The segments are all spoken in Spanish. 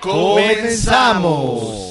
¡Comenzamos!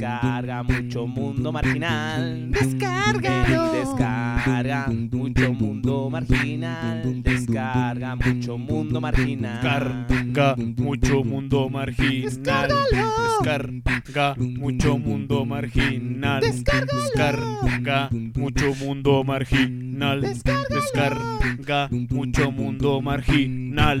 Marginal. Descarga mucho mundo marginal. Descarga mucho mundo marginal. Descarga mucho mundo marginal. Descarga mucho mundo marginal. Descarga mucho mundo marginal.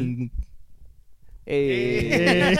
Eh,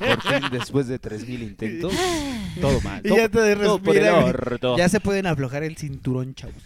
por fin, después de 3000 intentos, todo mal. Y ya te todo por el respiran. orto. Ya se pueden aflojar el cinturón, chavos.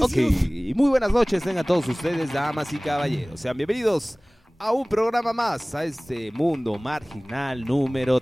Ok, y muy buenas noches tengan todos ustedes, damas y caballeros. Sean bienvenidos a un programa más, a este mundo marginal número...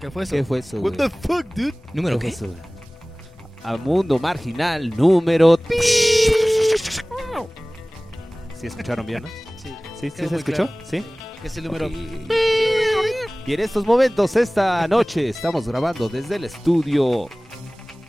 ¿Qué fue eso? ¿Qué fue eso? What the fuck, dude? ¿Número qué? A mundo marginal número... ¿Sí escucharon bien, no? Sí. ¿Sí, se escuchó? claro. ¿Sí? Es el número. Y en estos momentos, esta noche, estamos grabando desde el estudio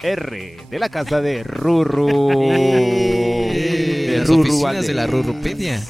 R de la casa de Ruru. Eh, de las Ruru oficinas de la. Rurupedia.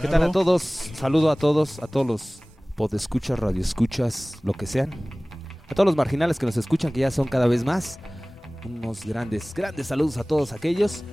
¿Qué tal a todos? Saludo a todos, a todos los podescuchas, radioescuchas, lo que sean. A todos los marginales que nos escuchan, que ya son cada vez más. Unos grandes, grandes saludos a todos aquellos.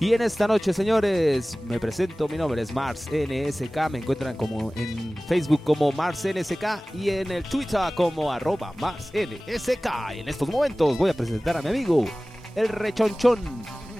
Y en esta noche, señores, me presento. Mi nombre es Mars NSK. Me encuentran como en Facebook como Mars NSK y en el Twitter como arroba Mars NSK. Y en estos momentos voy a presentar a mi amigo, el rechonchón,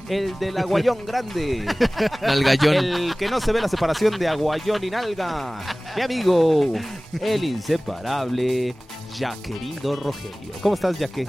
el del aguayón grande. Nalgallón. El que no se ve la separación de aguayón y nalga. Mi amigo, el inseparable Jaquerindo Rogelio. ¿Cómo estás, Jaque?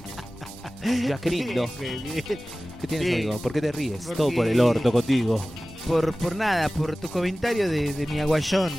Jaquerindo. ¿Qué tienes, Sí. amigo? ¿Por qué te ríes? Porque- Todo por el orto contigo. Por, por nada, por tu comentario de, de mi aguayón.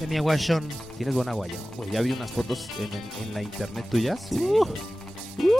De mi aguayón. Tienes buen aguayón. Ya vi unas fotos en, en- en la internet tuyas.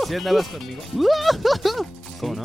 Si andabas conmigo. ¿Cómo no?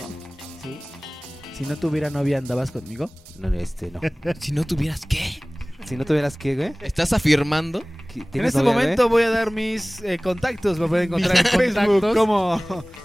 Sí. Si no tuviera novia, andabas conmigo. No, este, no. Si no tuvieras qué. Si no tuvieras que, güey. ¿Estás afirmando? ¿Qué- En este novia, momento voy a dar mis eh, contactos. Me pueden encontrar en Facebook como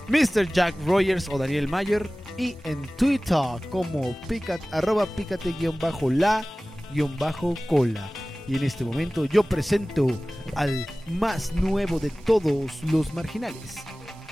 Mr. Jack Rogers o Daniel Mayer. Y en Twitter como picat, arroba pícate guion bajo la guion bajo cola. Y en este momento yo presento al más nuevo de todos los marginales.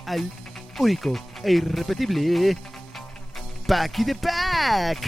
Al único e irrepetible Packy the Pack.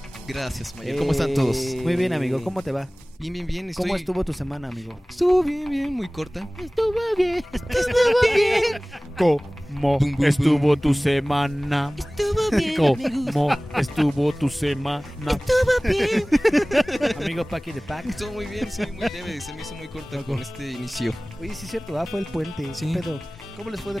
Gracias, Mayer. ¿Cómo están todos? Eh, Muy bien, amigo. ¿Cómo te va? Bien, bien, bien. Estoy... ¿Cómo estuvo tu semana, amigo? Estuvo bien, bien, muy corta. Estuvo bien. Estuvo bien. ¿Cómo Bum, bum, estuvo bum. tu semana? Estuvo bien, ¿Cómo estuvo tu semana? Estuvo bien. Amigo Packy the Pack. Estuvo muy bien, sí, muy leve. Se me hizo muy corta con este inicio. Oye, sí es cierto, ah, fue el puente. Sí. ¿Qué pedo? ¿Cómo les fue de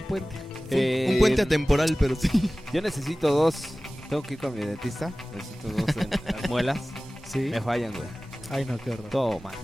puente? Fue Eh, Un puente atemporal, pero sí. Yo necesito dos. Tengo que ir con mi dentista. Necesito dos en las muelas. Sí. Me fallan, güey. Ay, no, qué horror. Todo mal.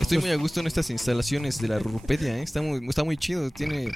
Estoy muy a gusto en estas instalaciones de la Rurupedia, ¿eh? Está muy, está muy chido. Tiene,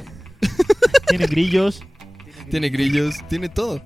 Tiene grillos. tiene grillos, tiene todo.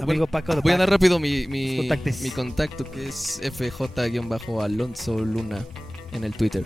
Amigo Paco de Voy a dar rápido mi, mi, contacto que es FJ-Alonso Luna en el Twitter.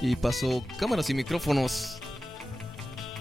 Y paso cámaras y micrófonos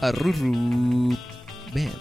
a Ruru. Ven.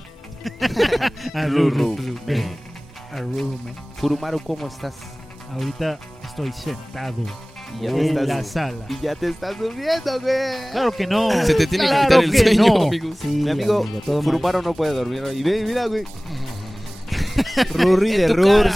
Ah, Ruru. Ruru. Ven. Arume. Furumaru, ¿cómo estás? Ahorita estoy sentado Y ya te en la sala. y ya te estás durmiendo, güey. Claro que no. Se te tiene Claro que quitar el que sueño, no. amigos. Sí, Mi amigo, todo mal. Furumaru no puede dormir hoy. Y ve, mira, güey. Rurri de Rurs.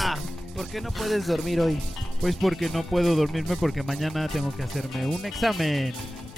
¿Por qué no puedes dormir hoy? Pues porque no puedo dormirme porque mañana tengo que hacerme un examen.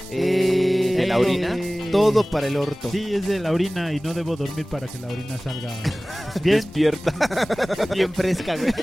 Eh, ¿De la orina? Todo para el orto. Sí, es de la orina y no debo dormir para que la orina salga pues, bien. Despierta. Bien fresca, güey.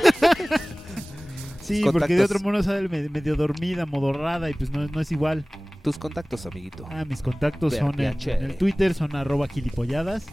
Sí, porque de otro modo sale me- medio dormida, modorrada y pues no, no es igual. Tus contactos, amiguito. Ah, mis contactos son en, el Twitter, son arroba gilipolladas.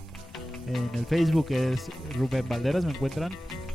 En el Facebook es Rubén Valderas, me encuentran.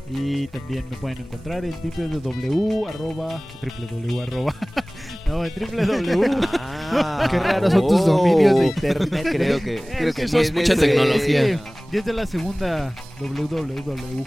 Y también me pueden encontrar en www arroba, www arroba, no, en www. Ah, Qué raros son tus dominios de oh. internet. Creo que, creo que viene mucha tecnología. Y es de la segunda www.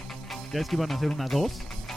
Ya es que iban a hacer una 2,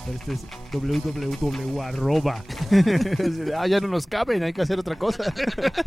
pero este es www arroba. ah, ya no nos caben, hay que hacer otra cosa.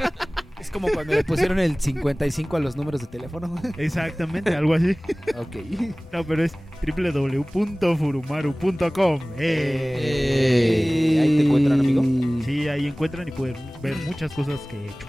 es como cuando le pusieron el 55 a los números de teléfono. Exactamente, algo así. ok. No, pero es www.furumaru.com. Eh, ahí te encuentran, amigo. Sí, ahí encuentran y pueden ver muchas cosas que he hecho.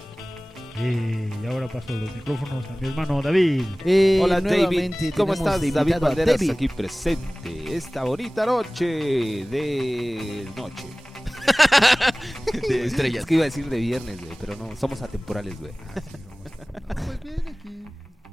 Y ahora paso los micrófonos a mi hermano David. Eh, Hola David, ¿cómo estás? David Valderas David. aquí presente esta bonita noche de noche. De estrellas. Es que iba a decir de viernes, güey, pero no, somos atemporales, güey. Pues bien, aquí.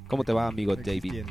¿Cómo te va, amigo David?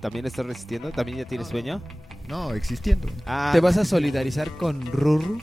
¿También estás resistiendo? ¿También ya tienes sueño? No, existiendo. Ah, ¿Te vas a solidarizar con Ruru?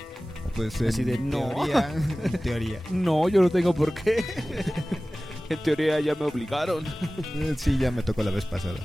Pues Así en de, no. teoría, en teoría. No, yo no tengo por qué. en teoría ya me obligaron. Eh, Sí, ya me tocó la vez pasada.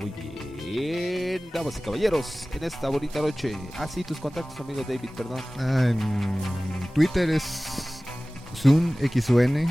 Muy bien, damas y caballeros, en esta bonita noche. Ah, sí, tus contactos, amigo David, perdón. Ah, en Twitter es Zoom XUN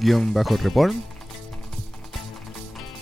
guion bajo reborn.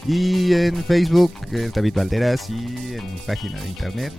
Y en Facebook es David Valderas y en mi página de internet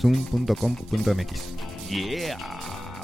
zoom.com.mx. Yeah.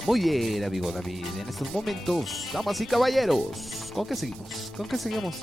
Muy bien, amigo David. En estos momentos, damas y caballeros, ¿con qué seguimos? ¿Con qué seguimos?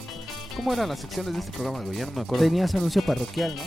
¿Cómo eran las secciones de este programa, güey? Ya no me acuerdo. Tenías anuncio parroquial, ¿no?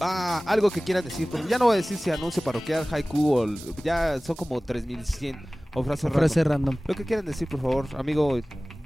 Ah, algo que quieras decir, pero ya no voy a decir si anuncio parroquial, haiku o ya son como 3100 o frases random. Frase random. Lo que quieran decir, por favor, amigo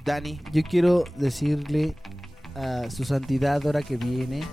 Dani. Yo quiero decirle a su santidad ahora que viene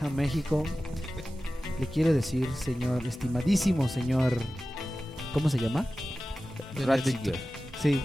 a México. Le quiero decir, señor, estimadísimo señor. ¿Cómo se llama? Ratzinger. Sí.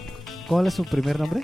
¿Cuál es su primer nombre?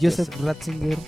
Joseph Ratzinger.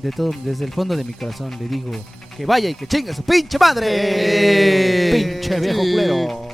De todo, desde el fondo de mi corazón le digo que vaya y que chingue su pinche madre. ¡Eh! Pinche viejo culero.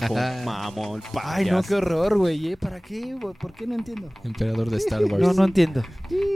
Ajá. mamón, Ay, no, qué horror, güey. ¿eh? ¿Para qué? güey? ¿Por qué no entiendo? Emperador de Star Wars. No, no entiendo.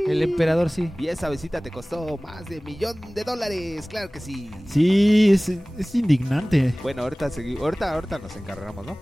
El emperador sí. Y esa visita te costó más de millón de dólares, claro que sí. Sí, es, es indignante. Bueno, ahorita, segui- ahorita, ahorita nos encargamos, ¿no?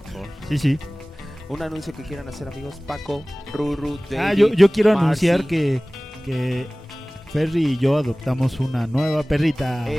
Sí, sí. Un anuncio que quieran hacer, amigos. Paco, Ruru, David. Ah, yo, yo quiero Marcy. anunciar que, que Ferry y yo adoptamos una nueva perrita. Ey,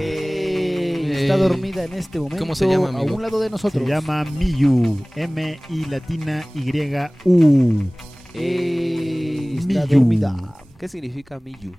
Eh, está dormida en este momento. ¿cómo se llama, A un lado de nosotros. Se llama Miyu. M-I latina Y-U. Ey, está Miyu. dormida. ¿Qué significa Miyu?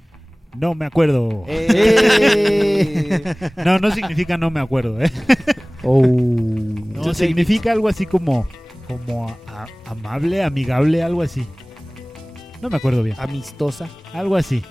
No me acuerdo. Eh. No, no significa no me acuerdo, ¿eh? Oh. No, significa algo así como, como a- a- amable, amigable, algo así. No me acuerdo bien. Amistosa. Algo así.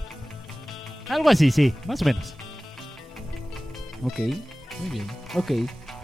Algo así, sí, más o menos. Ok, Muy bien. ok.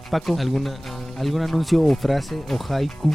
Paco, ¿Alguna. ah, ¿algún anuncio o frase o haiku?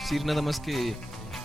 decir nada más que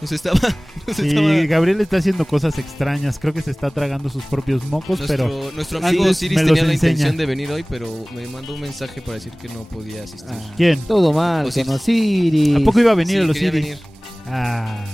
nos estaba. Nos Sí, estaba Gabriel está haciendo cosas extrañas. Creo que se está tragando sus propios mocos, nuestro, pero nuestro amigo me Siris tenía la enseña. intención de venir hoy, pero me mandó un mensaje para decir que no podía asistir. Ah, ¿quién? Todo mal, Osiris. con Osiris. ¿A poco iba a venir Sí, a los quería Iris? venir. Ah,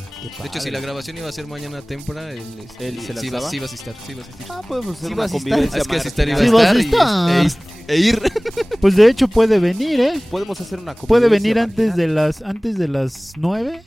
De hecho, si la grabación iba a ser mañana temprana, él, este, ¿Él se la sí, iba, estaba? sí iba a asistir. Sí iba a asistir. Ah, podemos hacer Sí una vas a estar. convivencia es que asistir iba a Sí estar vas a y, estar. e- e ir. pues de hecho puede venir, ¿eh? Podemos hacer una convivencia Puede venir antes de las antes de las nueve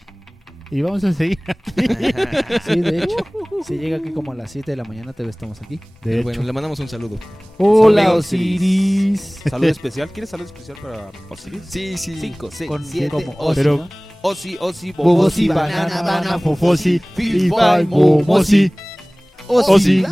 y vamos a seguir. Sí, de hecho. Si llega aquí como a las 7 de la mañana, te estamos aquí. De hecho, Bueno, le mandamos un saludo. Hola, Saludos, Osiris. Salud especial. ¿Quieres salud especial para Osiris? Sí, sí. 5, 6, Con 7, como 8. Osi, Osi, Bobosi, banana, banana, Fofosi, Fifa, Momosi, Osi.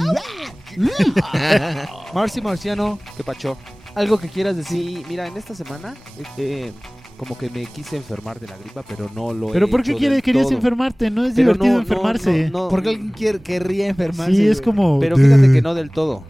Marci Marciano, ¿Qué pacho? algo que quieras decir. Sí, mira, en esta semana eh, como que me quise enfermar de la gripa, pero no lo he ¿Pero por qué hecho quiere, del querías todo. enfermarte? No es Pero divertido no, no, enfermarse. no, no, Porque alguien quiere, querría enfermarse. sí, es como... Pero fíjate que no del todo.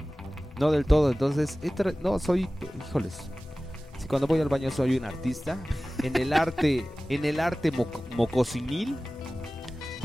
No del todo. Entonces, he tra- no, soy. Híjoles. Cuando voy al baño soy un artista. En el arte. En el arte moco- mocosinil.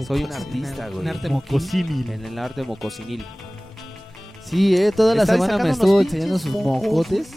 Soy un artista, güey. Un arte Mocosímil. En el arte mocosinil. Sí, eh, toda la semana me estuvo enseñando sus mocotes.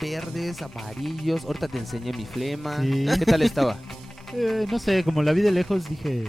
verdes, amarillos. Ahorita te enseñé mi flema. Sí. ¿Qué tal estaba? Eh, no sé, como la vi de lejos dije...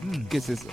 "Mm, ¿Qué es eso?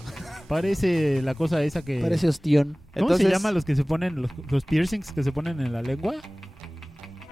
parece la cosa esa que... Parece ostión. ¿Cómo Entonces- se llama los que se ponen, los, los piercings que se ponen en la lengua?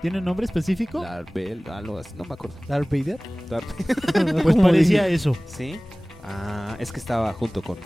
¿Tienen nombre específico? Larbel, algo así, no me acuerdo. Darth Vader. Pues parecía eso. ¿Sí? Ah, es que estaba junto con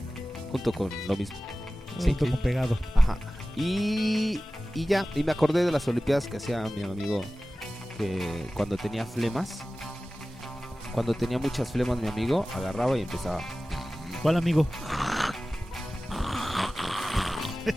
junto con lo mismo. Sí, Sí. como pegado. Ajá. Y, y ya, y me acordé de las olimpiadas que hacía mi amigo que cuando tenía flemas, cuando tenía muchas flemas mi amigo, agarraba y empezaba. ¿Cuál amigo?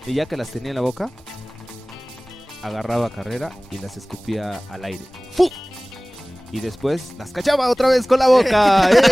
Y ya que las tenía en la boca, agarraba carrera y las escupía al aire. ¡Fu! Y después las cachaba otra vez con la boca. ¡Eh!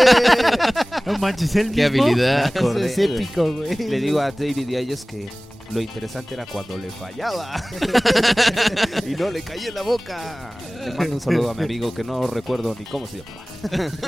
No manches, él Qué mismo. habilidad. Eso acordé, es épico, güey. Le digo a David y a ellos que lo interesante era cuando le fallaba y no le caía en la boca. Le mando un saludo a mi amigo que no recuerdo ni cómo se llamaba.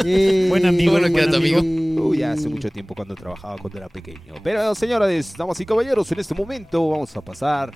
Eh, Buen amigo, Bueno, que era tu amigo. Uy, hace mucho tiempo cuando trabajaba cuando era pequeño. Pero señores, damas y caballeros, en este momento vamos a pasar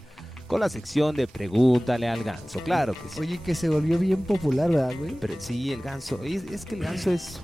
con la sección de Pregúntale al ganso. Claro que sí. Oye, que se volvió bien popular, ¿verdad, güey? Pero sí, el ganso. Es, es que el ganso es.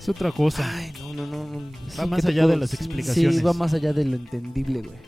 Es otra cosa. Ay, no, no, no. no. Va Sí, más ¿qué te allá puedo de las explicaciones. Sí, va más allá de lo entendible, güey.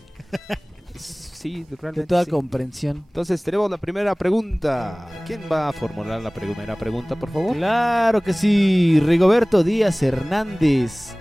Sí, De realmente. toda sí. comprensión. Entonces tenemos la primera pregunta. ¿Quién va a formular la primera pregunta, por favor? Claro que sí, Rigoberto Díaz Hernández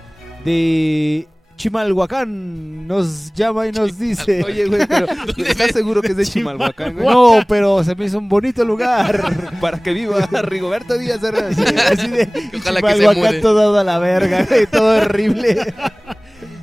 de Chimalhuacán nos llama y nos dice... Oye, güey, pero ¿estás seguro que es de Chimalhuacán, güey? No, pero se me hizo un bonito lugar. Para que viva Rigoberto Díaz. Así de Ojalá que se Chimalhuacán todo a la verga, güey, todo horrible.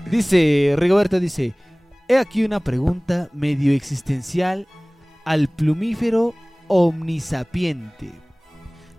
Dice, Rigoberto dice, he aquí una pregunta medio existencial al plumífero omnisapiente.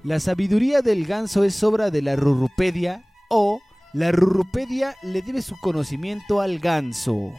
¿La sabiduría del ganso es obra de la Rurrupedia o la Rurrupedia le debe su conocimiento al ganso?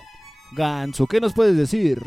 Ganso, ¿qué nos puedes decir?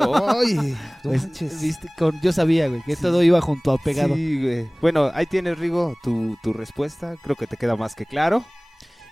Ay, no Pues, manches. viste, con- yo sabía, güey, que todo iba junto a pegado. Sí, güey. Bueno, ahí tienes, Rigo, tu, tu respuesta. Creo que te queda más que claro.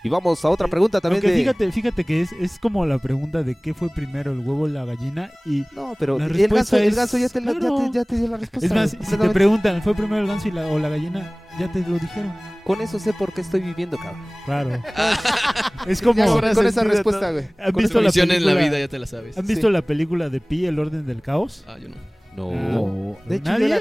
Y vamos a otra pregunta también Aunque de... fíjate, fíjate que es, es como la pregunta de qué fue primero, el huevo o la gallina. Y No, pero La el respuesta ganso, el es- ganso ya, te, la- ya claro. te- ya te dio la respuesta. es más, si te preguntan, ¿fue primero el ganso y la, o la gallina? Ya te lo dijeron. Con eso sé por qué estoy viviendo, cabrón. Claro. es como... Ya con, con esa respuesta, güey. ¿Han Con visto la misión en la película- vida ya te la sabes. ¿Han visto Sí. la película de Pi, El Orden del Caos? Ah, yo no. No. No, de hecho yo ¿Nadie? la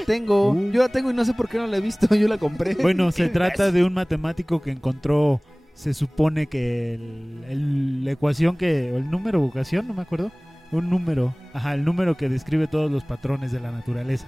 tengo. Uh. Yo la tengo y no sé por qué no la he visto. Yo la compré. Bueno, se trata de un matemático que encontró, se supone que el, el- la ecuación que, o el número o ecuación, no me acuerdo, un número, ajá, el número que describe todos los patrones de la naturaleza.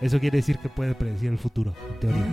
Eso quiere decir que puede predecir el futuro, en teoría.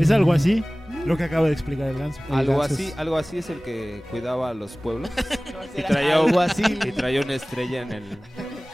Es algo así, lo que acaba de explicar el ganso. El Algo ganso así, es- algo así es el que cuidaba a los pueblos. y traía algo así. y traía una estrella en el.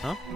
¿No?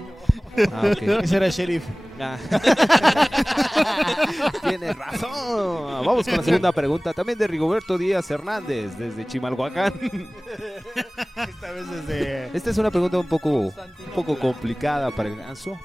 Ah, ok. Ese era sheriff. Ah. Tienes razón. Vamos con la segunda pregunta, también de Rigoberto Díaz Hernández, desde Chimalhuacán. Esta vez desde. Esta es una pregunta un poco, un poco complicada para el ganso.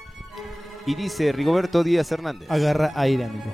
Y dice Rigoberto Díaz Hernández. Agarra aire, amigo.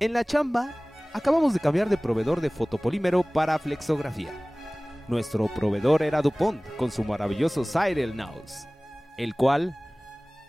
En la chamba, acabamos de cambiar de proveedor de fotopolímero para flexografía. Nuestro proveedor era DuPont con su maravilloso Cyril Nose, el cual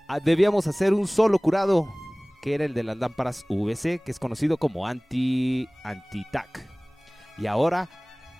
ah, debíamos hacer un solo curado, que era el de las lámparas VC, que es conocido como anti anti-tac. Y ahora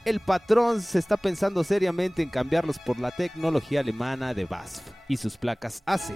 el patrón se está pensando seriamente en cambiarlos por la tecnología alemana de BASF y sus placas ACE.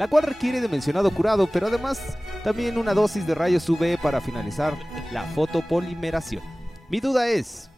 La cual requiere de mencionado curado, pero además también una dosis de rayos UV para finalizar la fotopolimeración. Mi duda es,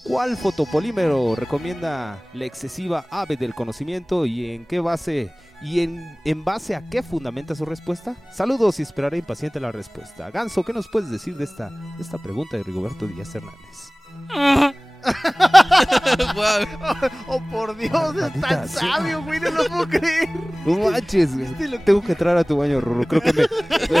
¿cuál fotopolímero recomienda la excesiva ave del conocimiento y en qué base y en, en base a qué fundamenta su respuesta? Saludos y esperaré impaciente la respuesta. Ganso, ¿qué nos puedes decir de esta, esta pregunta de Rigoberto Díaz Hernández? Oh, por Dios, es tan sabio, güey, no lo puedo creer. No manches, güey. Tengo que entrar a tu baño, Ruru. Creo que me me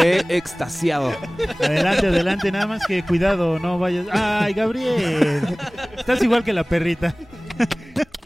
he extasiado. Adelante, adelante, nada más que cuidado, no vayas. ¡Ay, Gabriel! Estás igual que la perrita.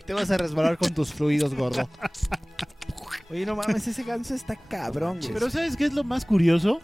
Te vas a resbalar con tus fluidos, gordo. Oye, no mames, ese ganso está cabrón, güey. Pero ¿sabes qué es lo más curioso?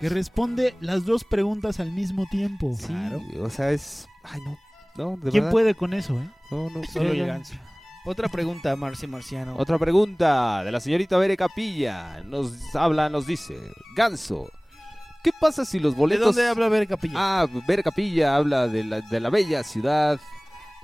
Que responde las dos preguntas al mismo tiempo. Sí, o sea, es. Ay, no. No, de ¿Quién verdad. puede con eso, eh? No, no, Solo no, el no. ganso. Otra pregunta, Marci Marciano. Otra pregunta de la señorita Bere Capilla. Nos habla, nos dice: Ganso, ¿qué pasa si los ¿De boletos. dónde habla Ver Capilla? Ah, Bere Capilla habla de la, de la bella ciudad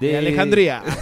de, de Alejandría.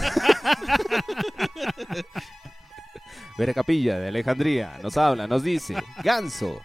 Bere Capilla de Alejandría nos habla, nos dice: Ganso,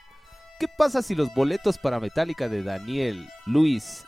¿qué pasa si los boletos para Metallica de Daniel, Luis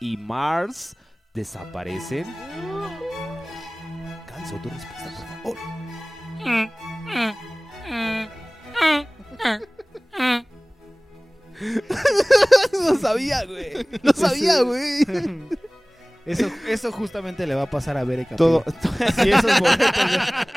y Mars desaparecen? Ganso, tu respuesta, por favor. no sabía, güey. No sabía, güey. Eso, eso justamente le va a pasar a Ver Capilla. Todo, Si esos boletos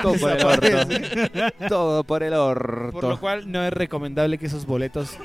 todo por el orto. Todo por el orto. Por lo cual no es recomendable que esos boletos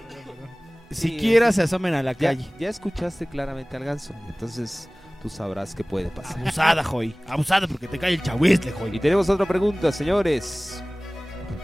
Sí, siquiera se asomen a la ya, calle. ya escuchaste claramente al ganso. Entonces tú sabrás qué puede pasar. Abusada, Joy. Abusada porque te cae el chahuizle, Y Joy. tenemos otra pregunta, señores.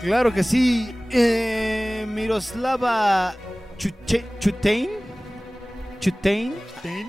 Claro que sí. Eh, Miroslava Chuche- Chutein. Chutein.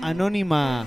Anónima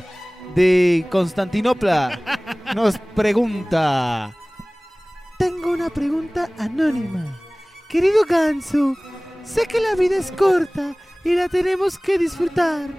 de Constantinopla. Nos pregunta. Tengo una pregunta anónima. Querido Ganso, sé que la vida es corta y la tenemos que disfrutar.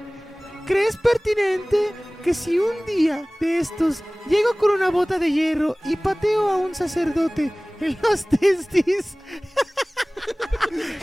¿Crees pertinente que si un día de estos llego con una bota de hierro y pateo a un sacerdote en los testis,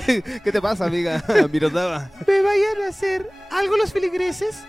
¿Qué te pasa, amiga? Miroslava. me vayan a hacer algo los filigreses?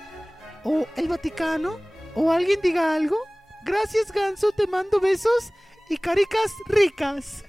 ¿O el Vaticano? ¿O alguien diga algo? Gracias, Ganso, te mando besos y caricas ricas.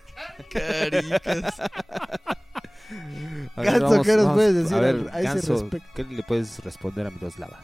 Caricas. Ver, Ganso, ¿qué nos puedes decir A ver, a ese Ganso, respecto? ¿qué le puedes responder a Miroslava?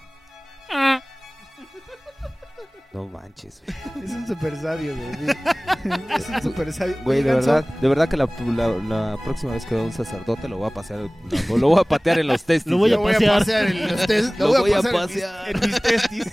No manches, güey. Es un super sabio, güey. Es un super sabio. Güey, de verdad, de verdad que la, la- la próxima vez que vea un sacerdote lo voy a pasear, no, lo voy a patear en los testis. Lo voy a Lo voy a pasear. pasear en los tes- Lo voy a pasar en mis- pasear. en mis testis.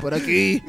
Por aquí.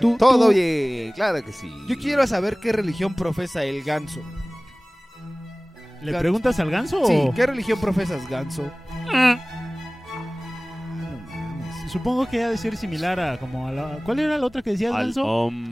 Tú- Todo tú- bien, claro que sí. Yo quiero saber qué religión profesa el ganso. ¿Le Ganso. preguntas al ganso Sí, o...? ¿qué religión profesas, ganso? Supongo que ha de ser similar a como a la... ¿Cuál era la otra que decías, Al ganso? om.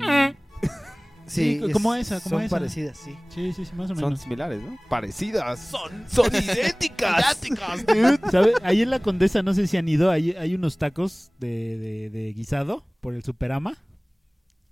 Sí, es- como esa, como son esa. parecidas, sí. Sí, sí, sí, más o Son menos. similares, ¿no? Parecidas. Son, son idénticas. ¿Sabe? Ahí en la Condesa, no sé si han ido, hay, hay unos tacos de, de, de guisado por el Superama.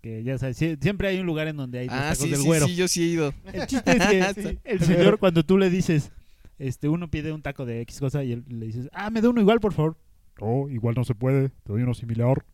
Que ya sabes, sie- siempre hay un lugar en donde hay los Ah, tacos sí, del sí, güero. sí, yo sí he ido. El chiste es que el señor, cuando tú le dices, este, uno pide un taco de X cosa y él le dices, ah, me da uno igual, por favor. No, igual no se puede. Te doy uno similar.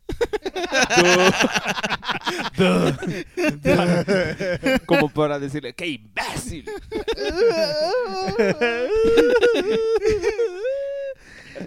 Como para decirle, ¡qué imbécil!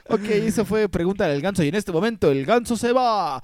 Ok, eso fue pregunta del ganso y en este momento el ganso se va.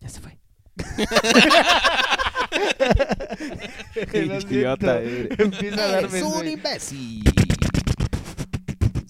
Ya se fue. ¡Qué idiota! Empieza a darme ¡Es un imbécil!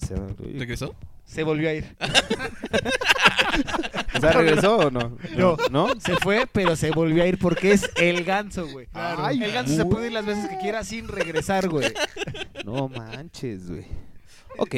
Se, ¿Regresó? Se volvió a ir. o sea, ¿regresó o no? No. ¿No? Se fue, pero se volvió a ir porque es el ganso, güey. Ay, el ganso se puede ir las veces que quiera sin regresar, güey. No manches, güey. Ok,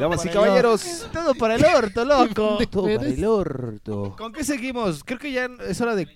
damas y caballeros. Todo para el orto, loco. Todo para el orto. ¿Con qué seguimos? Creo que ya es hora de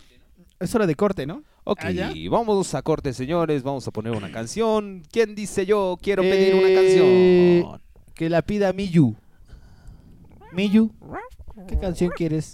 es hora de corte, ¿no? Ok, ¿Ah, vamos a corte, señores. Vamos a poner una canción. ¿Quién dice yo quiero Eh, pedir una canción? Que la pida Miyu. Miyu, ¿qué canción quieres?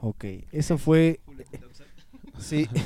Ok, eso fue. Sí.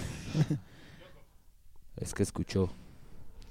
Es que escuchó.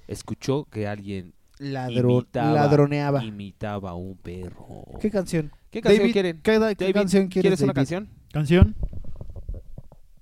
Escuchó que alguien Ladro- imitaba, ladroneaba. imitaba a un perro. ¿Qué canción? ¿Qué canción David, quieren? ¿Qué, qué David, canción quieres? ¿Quieres una David? canción? ¿Canción?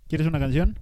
¿Quieres una canción?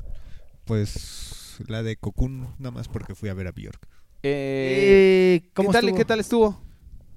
Pues la de Cocoon, nada más porque fui a ver a Bjork. Eh, Eh, ¿Cómo ¿qué, tal, estuvo? ¿Qué tal estuvo?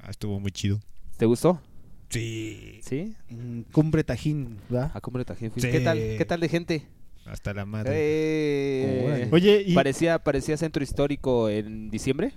Ah, estuvo muy chido. ¿Te gustó? Sí. ¿Sí? Mm, Cumbre Tajín, ¿verdad? A Cumbre Tajín fuiste. Sí. ¿Qué tal? ¿Qué tal de gente? Hasta la madre. Eh. Oye, y, parecía, parecía centro histórico en diciembre.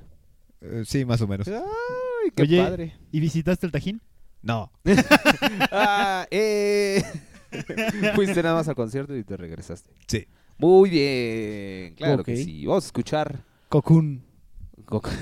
Eh, sí, más o menos. Ay, qué Oye. padre. ¿y visitaste el Tajín? No. Ah, eh. Fuiste nada más al concierto y te regresaste. Sí. Muy bien, claro que sí. Vamos a escuchar. Cocoon. Cocoon.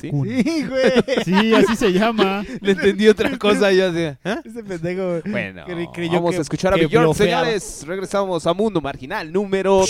Sí, güey. Sí, así se llama. Le entendí otra cosa yo así. Ese pendejo. Bueno, cre- creyó vamos que- a escuchar a blofeaba. señores. Regresamos a Mundo Marginal número...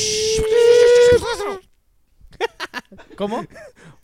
¿Cómo?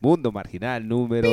Mundo Marginal número...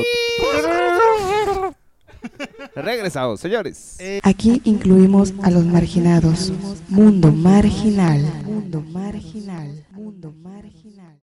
Regresamos, señores. Aquí incluimos a los marginados. Mundo marginal. Mundo marginal. Mundo marginal.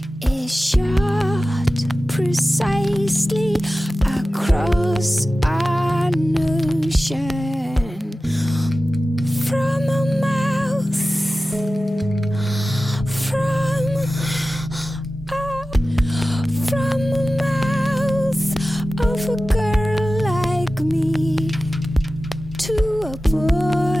good.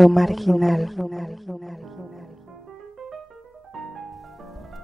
Mundo marginal.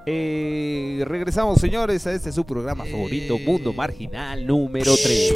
Eh, regresamos, señores, a este su programa favorito, Mundo Marginal número 3.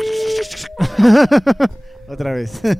Otra vez.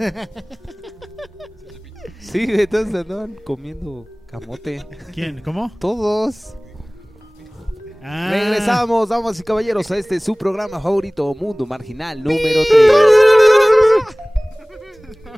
Sí, entonces andaban comiendo camote. ¿Quién? ¿Cómo? Todos. Ah. Regresamos, damas y caballeros, a este su programa favorito, Mundo Marginal número 3.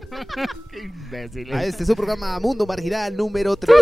Qué imbécil. A este su programa, Mundo Marginal número 3.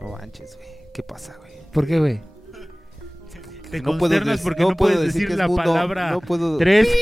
No manches, güey. ¿Qué pasa, güey? ¿Por qué, güey? Te No puedo consternas dec- porque no no, puedo puedes decir es la mundo, palabra no puedo- tres.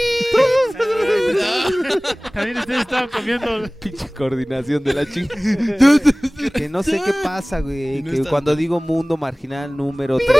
También ustedes estaban comiendo. Pinche coordinación de la chica. que no sé qué pasa, güey. No que está- cuando digo mundo marginal número 3.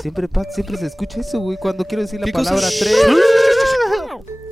siempre, siempre se escucha eso, güey. Cuando quiero decir la palabra 3.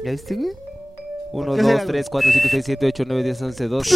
¿Ya viste, güey? 1, qué 2, será, 3, 4, 5, 6, 7, 8, 9, 10, 11, 12.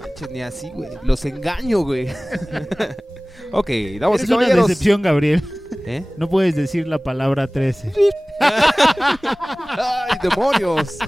Manches, ni así, güey. Los engaño, güey. ok, damos Es una caballeros. decepción, Gabriel. ¿Eh? No puedes decir la palabra 13. ¡Ay, demonios!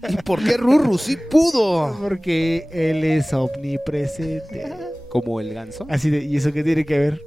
¿Por- ¿Y por qué Ruru sí pudo? Porque él es omnipresente. Como el ganso. Así de, ¿y eso qué tiene que ver?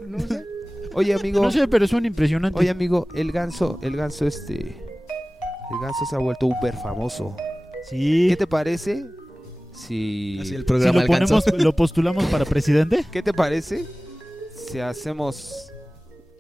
Oye, amigo. No sé, pero suena impresionante. Oye, amigo, el ganso, el ganso este. El ganso se ha vuelto uber famoso. sí. ¿Qué te parece? Si. Así el Si programa lo ponemos, lo postulamos para presidente. ¿Qué te parece? Si hacemos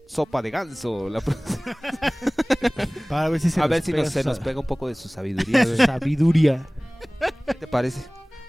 sopa de ganso. la Para ver si se a nos ver si pega nos, se nos pega un poco de su sabiduría. su sabiduría. ¿Qué te parece?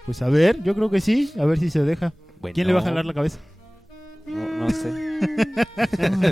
Pues a ver, yo creo que sí. A ver si se deja. Bueno, ¿Quién le va a jalar la cabeza? No, no sé.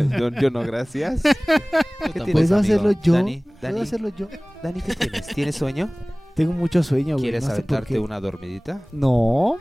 yo, yo no, gracias. ¿Qué tienes, ¿Puedo amigo? hacerlo yo? Dani, ¿Puedo hacerlo yo? Dani, ¿qué tienes? ¿Tienes sueño? Tengo mucho sueño, güey. ¿Quieres no aventarte una dormidita? No.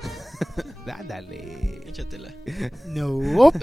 Ándale. Échatela. No.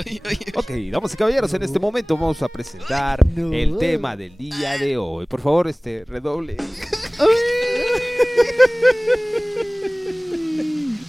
Ok, damas y caballeros, en este momento vamos a presentar No. el tema del día de hoy. Por favor, este redoble.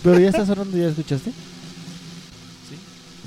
Pero ya está sonando, ¿ya escuchaste?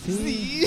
Sí.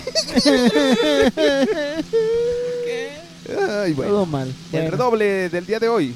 Ay, bueno. Todo mal. El Bueno. redoble del día de hoy.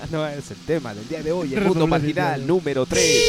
Ah, no, es el tema del día de hoy. El mundo marginal número 3.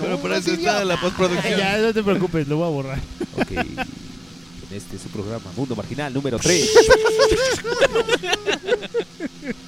Pero para eso está la postproducción. Ya, no te preocupes, lo voy a borrar. Ok. En este es su programa, Mundo Marginal número 3.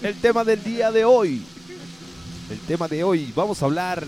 el tema del día de hoy. El tema de hoy, vamos a hablar,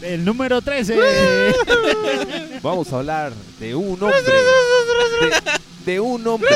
El número 13. vamos a hablar de un hombre. De, de un hombre.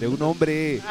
De un hombre.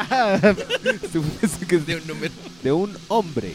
De un número. De un hombre.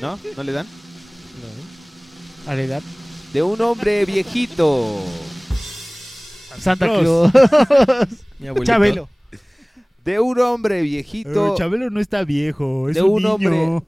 ¿No? ¿No le dan? A la edad. De un hombre viejito. Santa. Claus. Mi abuelito. Chabelo. De un hombre Eh, viejito. Chabelo no está viejo, es De un, un niño. hombre-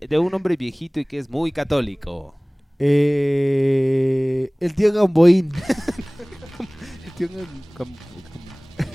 De un hombre viejito y que es muy católico. Eh, el tío Gamboín. Tío Gam- Gam-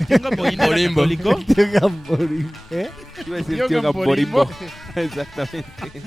¿Tío Gamboín era Gamborimbo. católico? El tío Gamboín. ¿Eh? Iba a decir Tío tío Gamborimbo. Gamborimbo. Exactamente.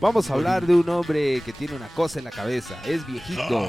Vamos a hablar de un hombre que tiene una cosa en la cabeza. Es viejito.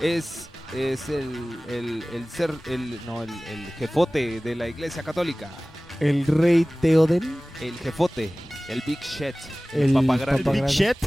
Es, es el, el, el ser, el, no, el, el jefote de la iglesia católica. El rey Teoden. El jefote. El Big Shit. El, El papá Big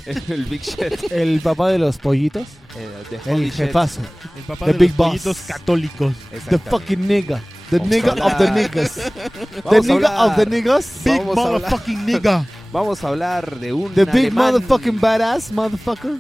El Big Shit. El papá de los pollitos. Eh, El Shit. jefazo. el papá The de Big los Boss. pollitos católicos. The fucking nigga. The Vamos nigga of the niggas. The Vamos nigga of the niggas. Big motherfucking nigga. Vamos a hablar de un The big alemán. motherfucking badass motherfucker.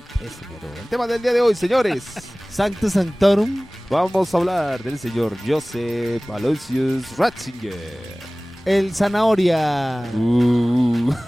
El tema del día de hoy, señores. Sanctus Sanctorum. Vamos a hablar del señor Joseph Aloysius Ratzinger. El zanahoria. Uh.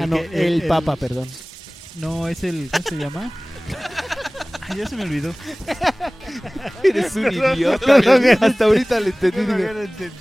Ah, no, que- el, papa, perdón. No, es el. ¿Cómo se llama? Ay, ya se me olvidó. Eres un idiota. Hasta ahorita le entendí.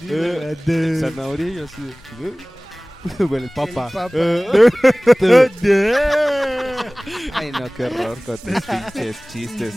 dije, eh, Zanahoria y yo así Bueno, el papa. Ay, no, qué horror con tus pinches chistes.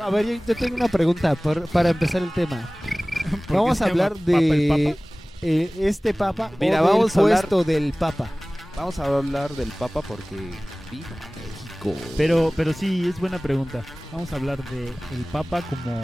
A ver, yo, yo tengo una pregunta por- para empezar el tema. ¿Por Vamos a hablar de Papa? eh, este papa Mira, o del vamos a hablar- puesto del papa. Vamos a hablar del papa porque vino a México. Pero, pero sí, es buena pregunta. Vamos a hablar de el Papa como,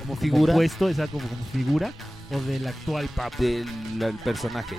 como figura. puesto, esa como, como figura, o del actual Papa. Del el personaje.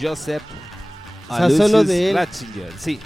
Joseph O sea, solo de él. Ratzinger. Sí.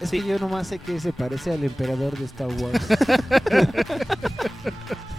Es que yo nomás sé que se parece al emperador de Star Wars.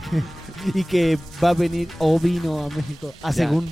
y que va a venir o vino a México. Ah, Ya. según.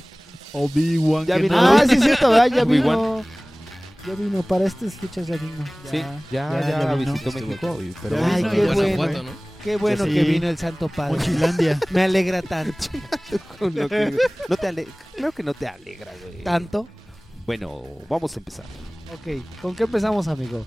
Obi-Wan Ya vino. Ah, sí, es cierto, ¿verdad? Ya Obi-Wan. vino. Ya vino. Para estas fechas ya vino. Sí, ya, ya, ya, ya visitó México. Pero Ay, Bueno, qué en bueno. Qué bueno Sí. que vino el Santo Padre. Mochilandia. Me alegra tanto. no, que- no te ale- creo que no te alegra, güey. ¿Tanto? Bueno, vamos a empezar. Ok. ¿Con qué empezamos, amigo?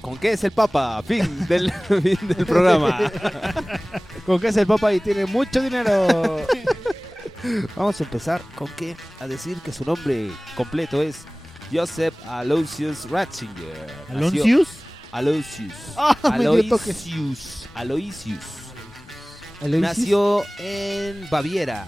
¿Con qué es el Papa? Fin del, fin del programa. ¿Con qué es el Papa y tiene mucho dinero? Vamos a empezar con qué? A decir que su nombre completo es Joseph Aloysius Ratzinger. ¿Aloysius? Aloysius. Ah. Aloysius. Aloysius. ¿Aloysius? Nació en Baviera,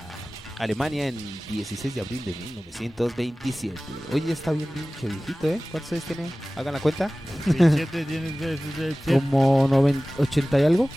Alemania, en 16 de abril de 1927. Oye, está bien pinche viejito, ¿eh? ¿Cuántos años tiene? Hagan la cuenta. 27 tienes de- de- de- de- Como 90, 80 y algo.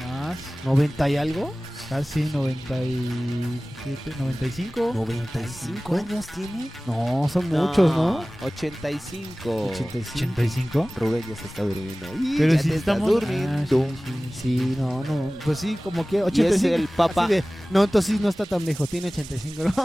más. 90 y algo. Casi 97, 95. 95 años tiene. No, son muchos, ¿no? 85. 85. 85. Rubén ya se está durmiendo. Y Pero ya si te estamos durmiendo. Ah, sí, sí. Sí, no, no. Pues sí, como que Y 85. es el Papa, de, no, entonces sí no está tan viejo. Tiene 85, ¿no?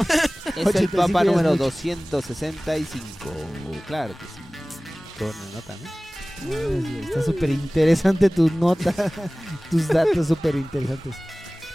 es el 85 Papa ya es número mucho. 265. Claro que sí. Qué buena nota, ¿no? Ay, Está súper interesante tu nota. Tus datos súper interesantes.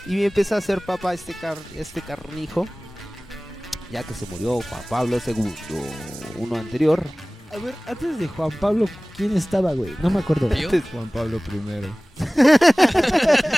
Y empieza a ser papa este, car este carnijo, ya que se murió Juan Pablo II, uno anterior. A ver, antes de Juan Pablo, ¿quién estaba, güey? No me acuerdo. ¿Yo? Juan Pablo I.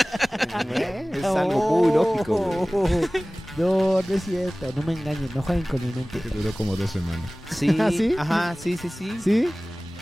Es algo muy lógico. güey. No, no es cierto. No me engañen. No jueguen con mi mente. Que duró como dos semanas. Sí, ¿Ah, sí? ajá, sí, sí, sí. ¿Sí?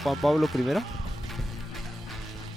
Juan Pablo I.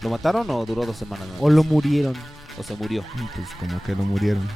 ¿Lo mataron o duró dos semanas? más? O lo murieron. ¿O se murió? Y pues como que lo murieron.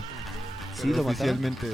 Sí, Pero lo mataron. oficialmente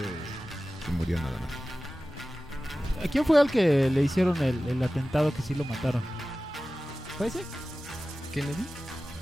se murió nada más. ¿A quién fue al que le hicieron el, el atentado que sí lo mataron? ¿Fue ese? ¿Kennedy?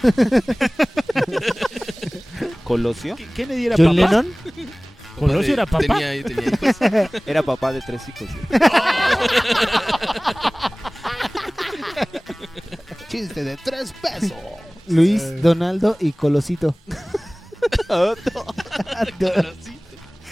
¿Colosio? ¿Kennedy era ¿John papá? Lennon? ¿Colosio de- era papá? Tenía, tenía hijos. Era papá de tres hijos. Chiste de tres pesos. Luis. Donaldo y Colosito.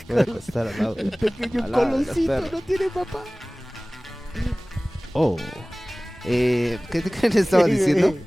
Voy a acostar al lado. El pequeño al lado de Colosito no tiene papá. Oh. Eh, ¿qué, ¿Qué le estaba diciendo?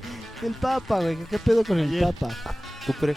El Papa, güey. ¿Qué pedo con el Ayer. Papa? ¿Tú pre-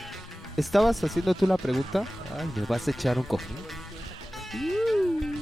¿Estabas haciendo tú la pregunta? Ay, ¿me vas a echar un cojín?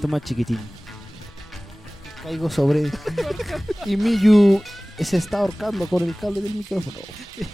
Toma chiquitín. Caigo sobre. y Miyu se está ahorcando con el cable del micrófono.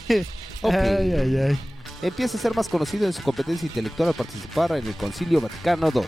Ok. Ay, ay, ay. Empieza a ser más conocido en su competencia intelectual al participar en el Concilio Vaticano II.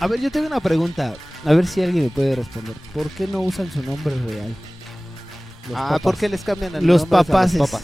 A ver, yo tengo una pregunta. A ver si alguien me puede responder. ¿Por qué no usan su nombre real? Los ah, papas. ¿por qué les cambian el Los nombre a los papas?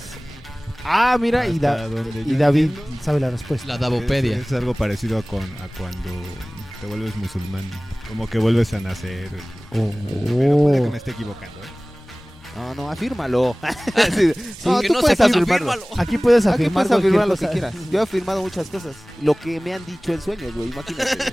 Ah, mira, y, Da- Hasta y David entiendo, sabe la respuesta. La Davopedia. Es, es algo parecido a, con, a cuando te vuelves musulmán. Como que vuelves a nacer. Pero puede que me esté equivocando. ¿eh? No, no, afírmalo. Sí, no, que tú no puedes afirmarlo. Aquí puedes Aquí afirmar, puedes afirmar cualquier lo que cosa. quieras. Yo he afirmado muchas cosas. Lo que me han dicho en sueños, güey. Imagínate. güey.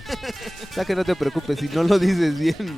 o sea que no te preocupes si no lo dices bien.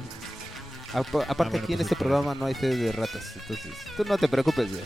Apa- Aparte, Ah, bueno, aquí en pues este espera. programa no hay fe de ratas. Entonces, tú no te preocupes, güey.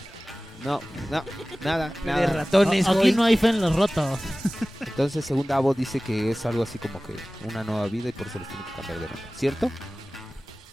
No, no, nada, nada. De ratones, Aquí güey. no hay fe en los rotos. Entonces, según Davo, dice que es algo así como que una nueva vida y por eso les tiene que cambiar de nombre. ¿Cierto?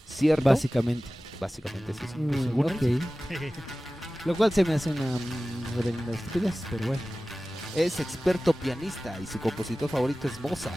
¿Cierto? Básicamente. Básicamente es eso. Mm, según ok. Lo cual se me hace una reverenda estupidez, pero bueno. Es experto pianista y su compositor favorito es Mozart.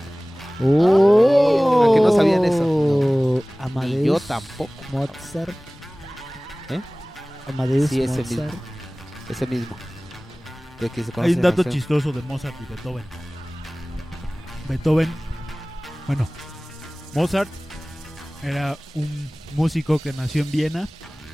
¡Oh! ¿A que no sabían eso? Amadeus. Ni yo tampoco. Mozart. ¿Eh? Amadeus Sí, ese Mozart. mismo. Ese mismo. De que se Hay un la dato chistoso de Mozart y Beethoven. Beethoven, bueno, Mozart era un músico que nació en Viena,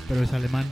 pero es alemán.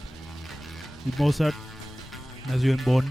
Y Mozart nació en Bonn,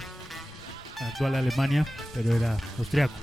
actual Alemania, pero era austriaco.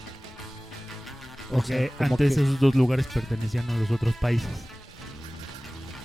O sea, antes que- esos dos lugares pertenecían a los otros países.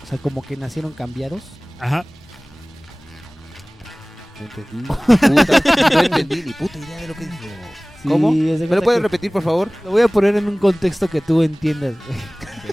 O sea, como que nacieron cambiados. Ajá. No entendí. Puta, no entendí ni puta idea de lo que dijo. Sí, ¿Cómo? ¿Me lo puedes que- repetir, por favor? Lo voy a poner en un contexto que tú entiendas.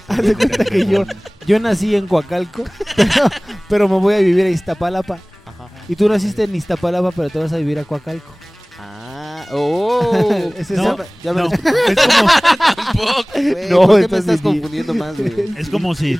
Haz de cuenta que yo, yo nací en Coacalco, pero, pero me voy a vivir a Iztapalapa. Ajá. Y tú naciste en Iztapalapa, pero te vas a vivir a Coacalco. Ah, oh. Es esa- No, ya me no, es como, Tampoco. No, ¿Por qué me estás confundiendo más, güey? es como si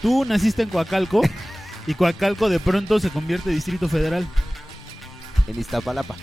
tú naciste en Coacalco y Coacalco de pronto se convierte en Distrito Federal En Iztapalapa.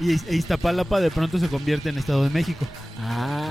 y e Iztapalapa de pronto se convierte en Estado de México. Ah.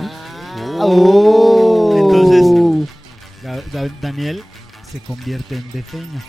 Oh. Entonces, Da- Daniel se convierte en defeño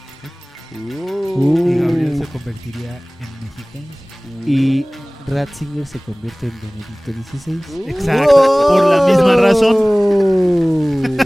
Uh. y Gabriel se convertiría en mexiquense. Y Ratzinger se convierte en Benedicto XVI. Exacto, por la misma razón.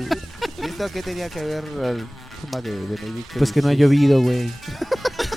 ¿Y esto qué tenía que ver el tema de Benedicto? Pues que no ha llovido, güey.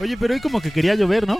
Oye, pero hoy como que quería llover, ¿no?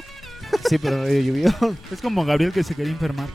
Sí, pero no llovió. Es como Gabriel que se quería enfermar.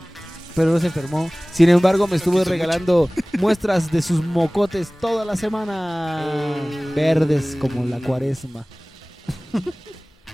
Pero no se enfermó. Sin embargo, me estuvo regalando muestras de sus mocotes toda la semana. Eh. Verdes como la cuaresma.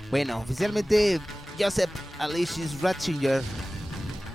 Bueno, oficialmente Joseph Aloysius Ratzinger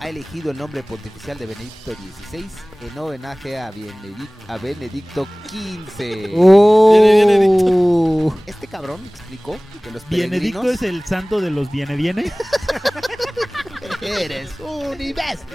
ha elegido el nombre pontificial de Benedicto XVI en homenaje a, Benedic- a Benedicto XV. Oh. Este cabrón explicó que los Benedicto es el santo de los viene viene. Eres un imbécil.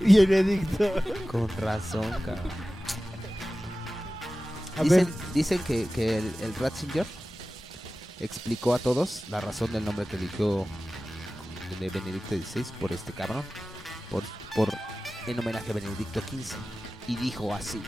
Benedicto. Con razón, cabrón. Dicen, ver. dicen que, que el, el Ratzinger explicó a todos la razón del nombre que eligió de Benedicto XVI por este cabrón. Por, por, en homenaje a Benedicto XV. Y dijo así.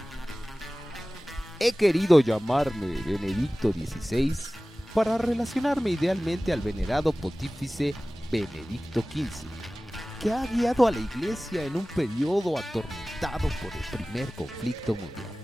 He querido llamarme Benedicto XVI para relacionarme idealmente al venerado pontífice Benedicto XV, que ha guiado a la iglesia en un periodo atormentado por el primer conflicto mundial.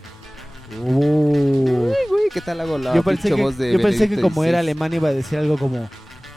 Ay, güey, ¿qué tal hago la Yo pensé, que, voz de yo pensé que como era alemán iba a decir algo como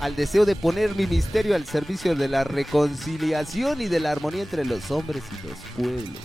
al deseo de poner mi misterio al servicio de la reconciliación y de la armonía entre los hombres y los pueblos.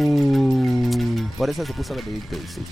Oh. Por eso se puso Benedicto XVI.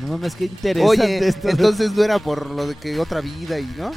No mames, qué interesante Oye, esto. entonces no era por lo de que otra vida y no.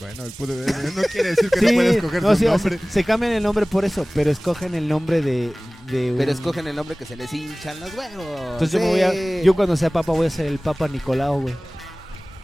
Bueno, el pude- no quiere decir que Sí, no puede escoger no, su sí, o sea, nombre. se cambian el nombre por eso, pero escogen el nombre de, de Pero escogen el nombre que se les hinchan los huevos. Entonces yo, me voy a, yo cuando sea papa voy a ser el papa Nicolau, güey.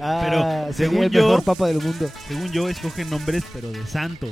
Ah, Pero, según el yo- mejor papa del mundo. Según yo, escogen nombres, pero de santo.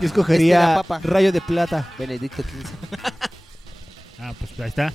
Yo escogería Este. Rayo de Plata. Benedicto XV. Ah, pues ahí está.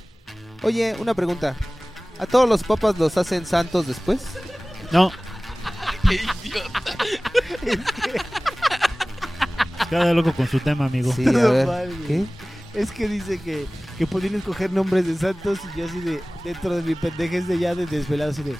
Oye, una pregunta. ¿A todos los papas los hacen santos después? No, Qué idiota. cada loco con su tema, amigo. Sí, a ver. ¿Qué? Es que dice que, que podían escoger nombres de santos y yo así de, dentro de mi pendejes de ya de desvelado así de,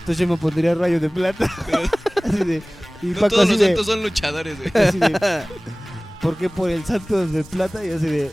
entonces yo me pondría Rayo de Plata. así de, y No Paco todos así los de, santos son luchadores, güey. así de, ¿por qué por el santo de Plata? Y así de,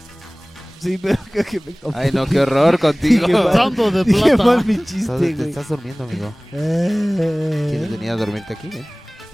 sí, pero creo que me Ay, no, qué horror contigo. Santo de Plata. mal mi Estás- chiste, te güey. estás durmiendo, amigo. Eh, ¿Quieres venir a dormirte aquí? eh?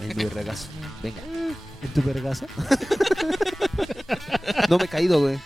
En mi regazo. Venga. ¿En tu vergazo? No me he caído, güey.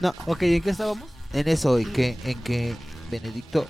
No. Ok, ¿en qué estábamos? En eso, en que, en que Benedicto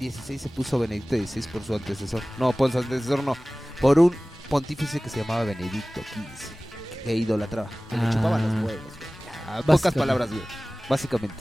XVI se puso Benedicto XVI por su antecesor. No, por su antecesor no. Por un pontífice que se llamaba Benedicto XV. Que idolatraba. Que le Ah. chupaba los huevos, Pocas palabras, güey. Básicamente.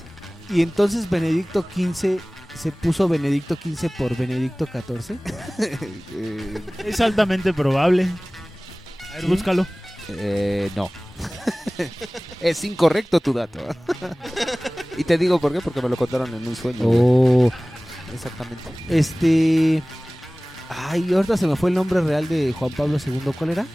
Y entonces Benedicto XV se puso Benedicto XV por Benedicto XIV. Eh, Es altamente probable. A ver, ¿Sí? búscalo. Eh, no. es incorrecto tu dato. y te digo por qué, porque me lo contaron en un sueño. Oh, Exactamente. este. Ay, ahorita se me fue el nombre real de Juan Pablo II. ¿Cuál era?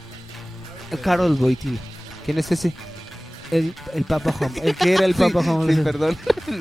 Carol Boitil. ¿Quién es ese? El, el Papa Juan. El que era el Papa Juan Pablo sí, II. perdón.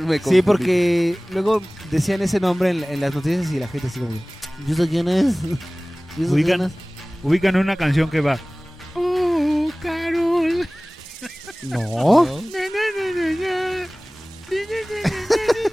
Me Sí, porque luego decían ese nombre en, en las noticias y la gente así como, ¿y eso quién es? ¿Y eso Oigan. quién es?". Ubican una canción que va. No.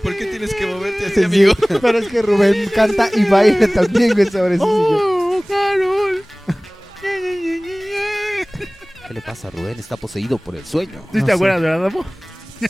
¿Por qué tienes que moverte así, Sí, amigo? Pero es que Rubén canta y baila también, güey, sobre eso. Oh, Carol. ¿Qué le pasa a Rubén? Está poseído por el sueño. ¿Sí te acuerdas, verdad, Damo?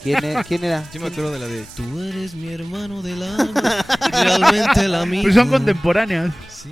¿Quién, e- quién era? Yo me acuerdo de la de Tú eres mi hermano del alma, realmente la mía. Pues son contemporáneas. Sí.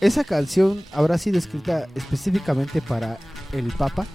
Esa canción habrá sido escrita específicamente para el Papa.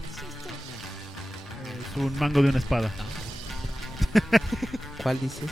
Un mango de una espada. ¿Cuál dices,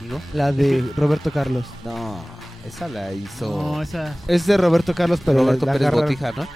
amigo? La de Roberto Carlos. No, esa la hizo No, esa. Es de Roberto Carlos, pero Roberto la Pérez agarraron- Botija, ¿no?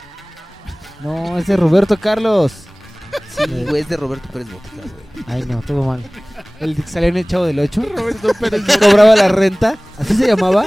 No, es de Roberto Carlos. Sí, güey, es de Roberto Pérez Botija, güey. Ay, no, todo mal. El que salió en el Chavo del 8. Roberto Pérez cobraba la renta. ¿Así se llamaba?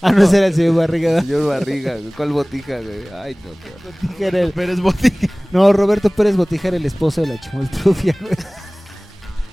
Ah, no, ese era el señor Barriga. Señor Barriga, güey. ¿Cuál Botija, güey? Ay, no, qué. Botija era el- Pérez Botija. No, Roberto Pérez Botija era el esposo de la chimoltrufia, güey.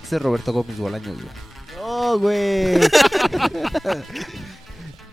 Ese es Roberto Gómez Bolaños, güey. No, güey.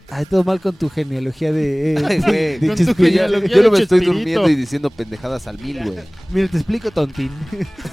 Ay, todo mal con tu genealogía de. eh, Ay, güey. de Con tu Chespirito. genealogía. Yo no me de estoy Chespirito. durmiendo y diciendo pendejadas al mil, güey. Mira, te explico, tontín.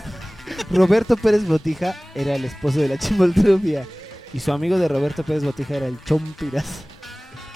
Roberto Pérez Botija era el esposo de la chimoltrufia. Y su amigo de Roberto Pérez Botija era el Chompiras.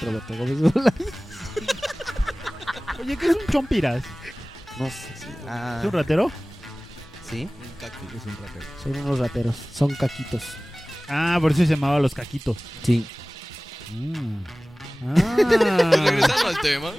Roberto Gómez Bolaños. Oye, ¿qué es un chompiras? No sé. sí. Ah, ¿Es un ratero? ¿Sí? Es un rapero. Son unos rateros. Son caquitos. Ah, por eso se llamaba Los Caquitos. Sí. Ah. Regresando al tema.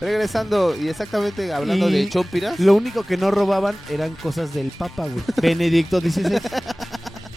Regresando y exactamente hablando Y de Chompiras. Lo único que no robaban eran cosas del Papa, güey. Benedicto XVI.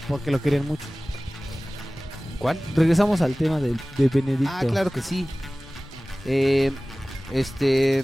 Porque lo querían mucho. ¿Cuál? Regresamos al tema de, de Benedicto. Ah, claro que sí. Eh, este.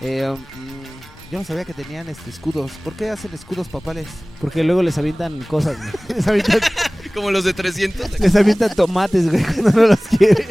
eh, mm, yo no sabía que tenían este escudos. ¿Por qué hacen escudos papales? Porque luego les avientan cosas, güey. Les avientan, Como los de 300. les avientan tomates, güey, cuando no los quieren.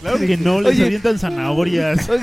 Claro que no, les Oye. avientan zanahorias.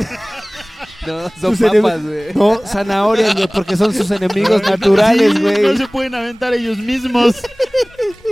No, son Sus papas, güey. No, zanahorias, güey, porque son sus enemigos naturales, Sí, güey. No se pueden aventar ellos mismos.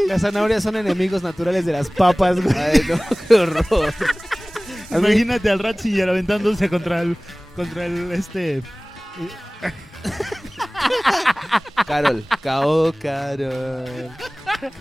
Las zanahorias son enemigos naturales de las papas, güey. Ay, no, qué horror. Imagínate al Ratzinger aventándose contra el. contra el este. Carol. Cao, Carol.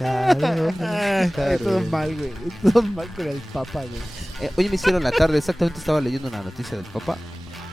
Ay, Ay, todo mal, güey. Todo mal con el papa, güey. Eh, hoy me hicieron la tarde, exactamente estaba leyendo una noticia del Papa,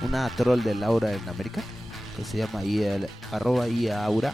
una troll de Laura en América, que se llama IL, arroba IAura.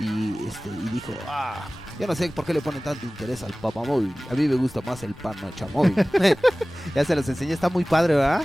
Y, este, y dijo, ah, yo no sé por qué le ponen tanto interés al Papa Móvil. A mí me gusta más el Panocha Móvil. ya se los enseñé, está muy padre, ¿verdad?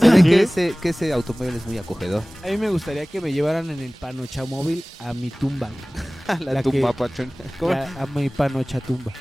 Se ve que ese, que ese automóvil es muy acogedor. A mí me gustaría que me llevaran en el panocha móvil a mi tumba. La, La tumba que- pachón. La- a mi panocha tumba.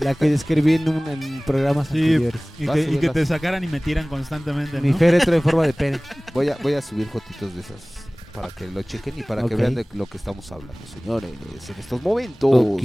La que describí en, un, en programas Sí, anteriores. y que, y que te sacaran y metieran constantemente, Mi ¿no? féretro en forma de pene. Voy a, voy a subir fotitos de esas para que lo chequen y para que vean de lo que estamos hablando, señores, en estos momentos.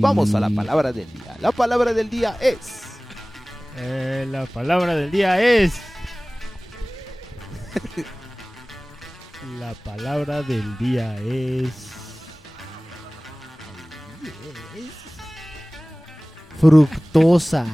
Vamos a la palabra del día. La palabra del día es. Eh, la palabra del día es. la palabra del día es. Fructosa.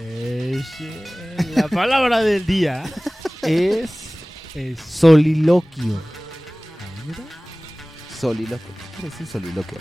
es, eh, la palabra del día Es es. soliloquio. Soliloquio. ¿Qué es un soliloquio?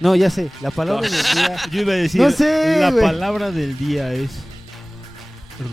No, ya sé. La palabra del día. Yo iba a decir. No sé, La güey. palabra del día es.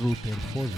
Rutherford.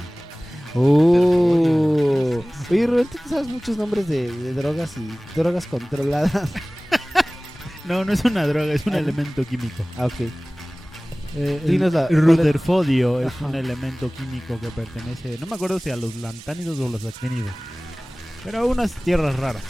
Oh. Oye, Rubén, tú sabes muchos nombres de, de drogas y drogas controladas. No, no es una droga, es un Ah, elemento químico. Ah, ok. Eh, Dinos el la- Rutherfordio es Ajá. un elemento químico que pertenece, no me acuerdo si a los lantánidos o los actínidos, pero a unas tierras raras.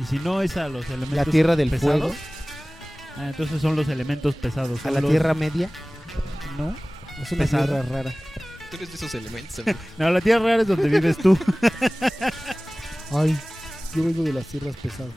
Y si no es a los elementos La tierra del pesados, fuego. ah, entonces son los elementos pesados. A la los- tierra media. No, Es una Pesada. tierra rara. Tú eres de esos elementos, amigo. no, la tierra rara es donde vives tú. Ay, yo vengo de las tierras pesadas.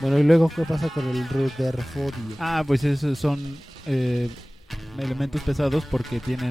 Bueno, y luego, ¿qué pasa con el Rutherfordio? ah, pues esos son eh, elementos pesados porque tienen,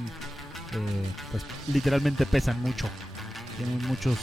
eh, pues literalmente pesan mucho. Tienen muchos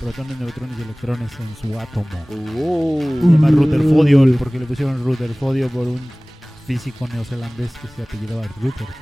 protones, neutrones y electrones en su átomo. Oh. Se llama Rutherfordio porque le pusieron Rutherfordio por un físico neozelandés que se apellidaba Rutherford,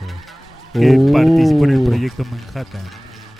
que Oh. participó en el proyecto Manhattan,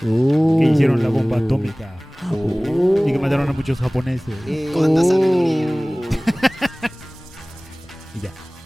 Oh. que hicieron la bomba atómica Oh. y que mataron a muchos japoneses. ¿Cuánta sabiduría? Y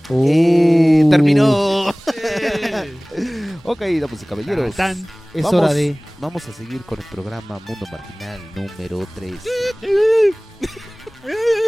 ya. Eh, Oh. terminó. ok, damas y caballeros. Tan, tan. Es vamos, hora de. Vamos a seguir con el programa Mundo Marginal número 3.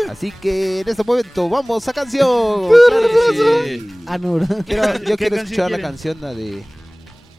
Así que en este momento vamos a canción. Claro que sí. Ah, no, ¿verdad? Quiero- yo ¿Qué quiero escuchar la canción, la de.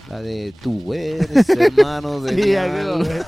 La de tú eres hermano de. Sí, mi a alma". huevo.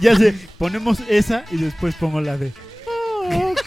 Ya sé, ponemos esa y después pongo la de.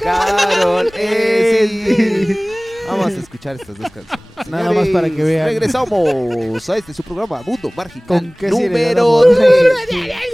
Carol, eh, sí. Vamos a escuchar estas dos canciones. Nada más para que vean. Regresamos a este su programa Mundo Marginal ¿Con qué número cine le 3. damos?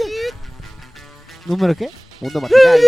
¿Número qué? Mundo marginal.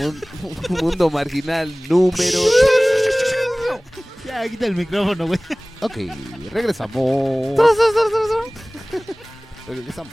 Mun- mundo marginal número. Ya, quita el micrófono, güey. Ok, regresamos. regresamos.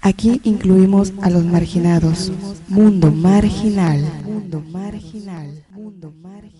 Aquí incluimos a los marginados. Mundo marginal. Mundo marginal. Mundo marginal.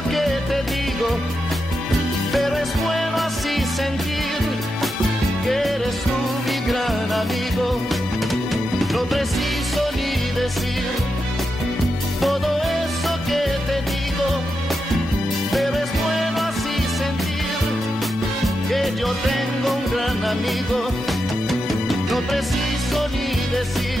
Preciso ni decir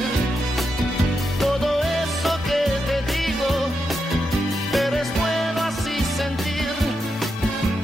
todo eso que te digo, pero es bueno así sentir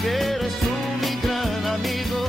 que eres tú mi gran amigo.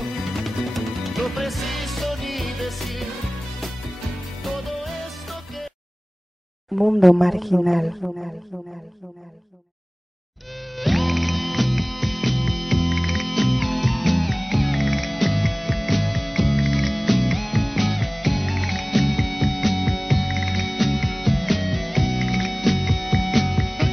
No preciso ni decir todo esto que Mundo marginal.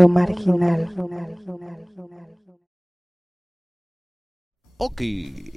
Mundo marginal. Ok,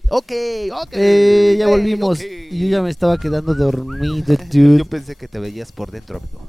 ok, ok. Eh, ya volvimos. yo ya me estaba quedando dormido, dude. Yo pensé que te veías por dentro, amigo.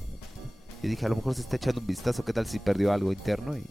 Y dije, a lo mejor se está echando un vistazo. ¿Qué tal si perdió algo interno? Y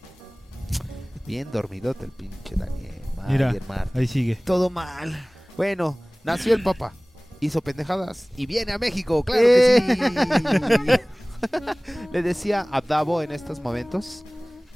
bien dormidote el pinche Daniel. Mira, ahí sigue. Todo mal. Bueno, nació el Papa. Hizo pendejadas y viene a México, claro que sí. Le decía a Davo en estos momentos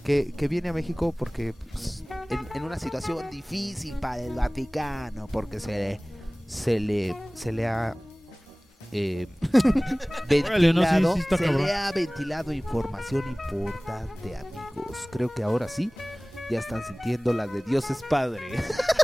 que, que viene a México porque pues, en, en una situación difícil para el Vaticano, porque se le, se le, se le ha eh, Órale, no, sí, ventilado, sí se le ha ventilado información importante, amigos. Creo que ahora sí ya están sintiendo la de Dios es Padre.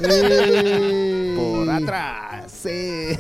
Eh. Por atrás. sí.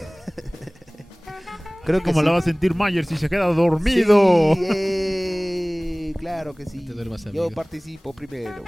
Creo que ¿Cómo sí. la va a sentir Mayer si se queda dormido? Sí, eh, claro que sí. duermas, Yo participo primero.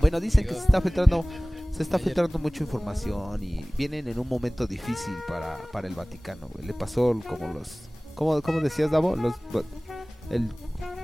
Bueno, dicen que se está filtrando, se está filtrando mucha información y vienen en un momento difícil para, para el Vaticano. güey. Le pasó como los, ¿cómo, cómo decías, Davo? Los, el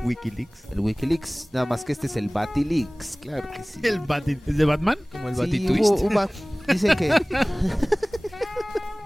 Wikileaks. El Wikileaks, nada más que este es el Batileaks, claro que sí. ¿El, Bati- ¿el de Batman? Como el Sí, Batitwist. hubo- hubo- dicen que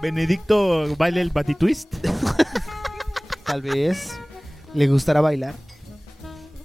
Benedicto baila el Batitwist. Tal vez le gustará bailar.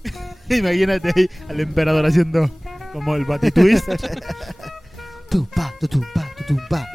Imagínate ahí al emperador haciendo como el Batitwist. Tumpa, tutumpa, tutumpa.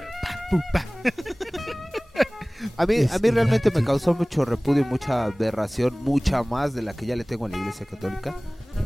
A mí, a Este, mí realmente me causó mucho repudio y mucha aberración, mucha más de la que ya le tengo a la Iglesia Católica.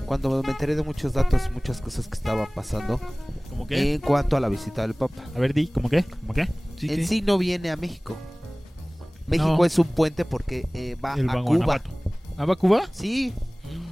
Cuando me enteré de muchos datos, muchas cosas que estaban pasando ¿Cómo qué? en cuanto a la visita del Papa. A ver, di, ¿cómo qué? ¿Cómo qué? en sí no viene a México. México No. es un puente porque eh, va El a Cuba. ¿Ah, va a Cuba? Sí.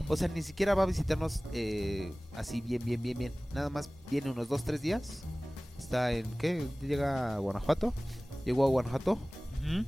O sea, ni siquiera va a visitarnos eh, así bien, bien, bien, bien. Nada más viene unos dos, tres días. Está en, ¿qué? Llega a Guanajuato. Llegó a Guanajuato.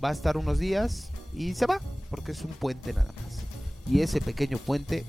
Va a estar unos días y se va. Porque es un puente nada más. Y ese pequeño puente,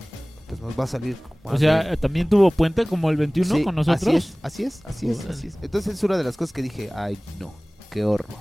pues nos va a salir. O sea, también tuvo puente como el 21 Sí, con nosotros. Así es, así es, así es, así es. Entonces es una de las cosas que dije, ay no, qué horror.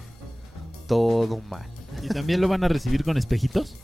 Todo mal. ¿Y también lo van a recibir con espejitos?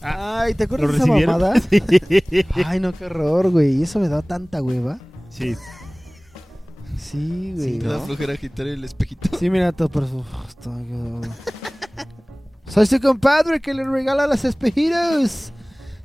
Ay, ¿te acuerdas ¿Lo de esa recibieron? mamada? Sí. Ay, no, qué horror, güey. Eso me da tanta hueva. Sí. Sí, güey. Da ¿no? flojera agitar el espejito. Sí, mira, todo por eso. Soy su compadre que le regala los espejitos.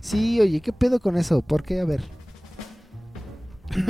Sí, oye, ¿qué pedo con eso? ¿Por qué? A ver.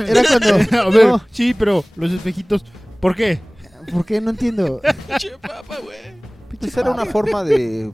Era cuando. a ver, No, sí, pero los espejitos, ¿por qué? ¿Por qué? No entiendo. Che, papa, güey. Pues era una forma de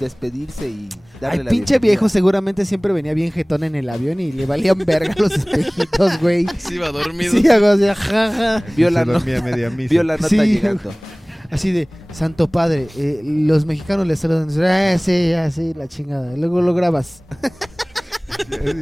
despedirse y darle Ay, la pinche bienvenida. viejo seguramente siempre venía bien jetón en el avión y le valían verga los espejitos, güey. Sí, iba dormido. Sí, hago así, jaja. Vio la, no- dormía media misa. vio la nota Sí. llegando. Así de, Santo Padre, eh, los mexicanos le saludan. Ah, sí, ah, sí, la chingada. Luego lo grabas.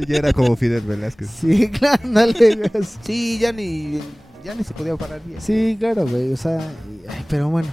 ya era como Fidel Velázquez. Sí, claro, dale. Sí, ya ni, ya ni se podía parar bien. Sí, claro, güey. O sea, pero bueno.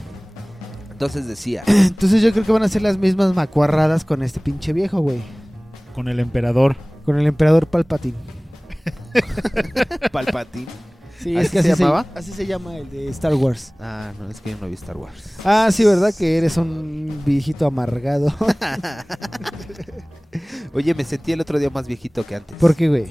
Entonces decía, Entonces yo creo que van a ser las mismas macuarradas con este pinche viejo, güey. Con el emperador. Con el emperador Palpatine. Palpatín. Sí, ¿Así es que se así se, llamaba? así se llama el de Star Wars. Ah, no, es que yo no vi Star Wars. Ah, sí, ¿verdad? Que eres un viejito amargado. Oye, me sentí el otro día más viejito que antes. ¿Por qué, güey?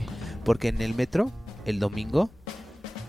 Porque en el metro, el domingo,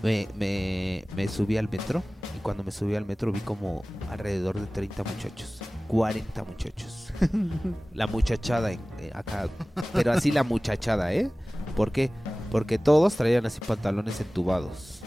me, me, me subí al metro y cuando me subí al metro vi como alrededor de 30 muchachos, 40 muchachos. la muchachada en- eh, acá, pero así la muchachada, ¿eh? ¿Por qué? Porque todos traían así pantalones entubados.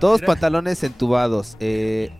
Todos pantalones entubados, eh,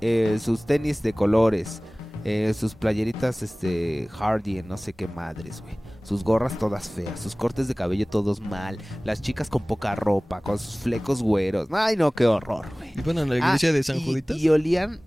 eh, sus tenis de colores, eh, sus playeritas este Hardy, no sé qué madres, güey. Sus gorras todas feas, sus cortes de cabello todos mal, las chicas con poca ropa, con sus flecos güeros. Ay, no, qué horror, güey. ¿Iban a la iglesia Ah, de San y- Juditas? Y olían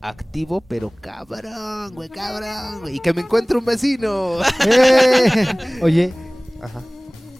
activo, pero cabrón, güey, cabrón, güey. Y que me encuentre un vecino. Eh, Oye, Ajá.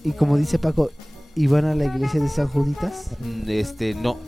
y como dice Paco, ¿iban a la iglesia de San Juditas? Mm, Este, no.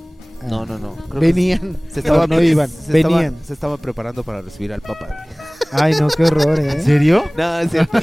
Ah. No, no, no. Creo que Venían. Se No, no iban, se estaba- venían. se estaba preparando para recibir al Papa. Ay, no, qué horror, ¿eh? ¿En serio? No, es cierto.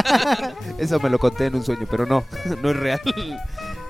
Eso me lo conté en un sueño, pero no, no es real.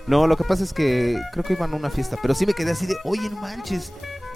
No, lo que pasa es que creo que iban a una fiesta, pero sí me quedé así de, oye, no manches,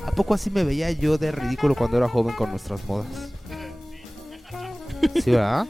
¿a poco así me veía yo de ridículo cuando era joven con nuestras modas? ¿Sí, verdad?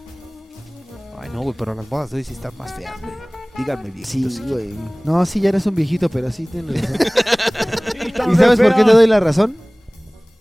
Ay, no, güey, pero las modas de hoy sí están más feas, güey. Díganme, Sí, viejitos. güey. No, sí, ya eres un viejito, pero sí tienes razón. ¿Y sabes por qué te doy la razón?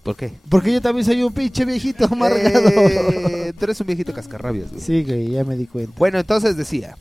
¿Por qué? Porque yo también soy un pinche viejito amargado. Eh, tú eres un viejito cascarrabias, güey. Sí, güey, ya me di cuenta. Bueno, entonces decía,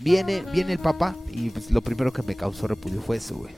viene, viene el Papa y pues, lo primero que me causó repudio fue eso, güey.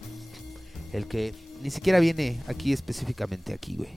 El que ni siquiera viene aquí específicamente aquí, güey.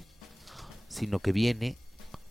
Sino que viene,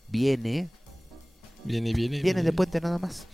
viene, Viene, viene. viene de puente nada más.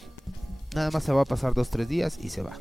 Nada más se va a pasar dos, tres días y se va.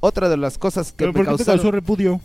Otra de las cosas que ¿Pero me por qué te causaron... causó repudio?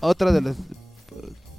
Otra de las...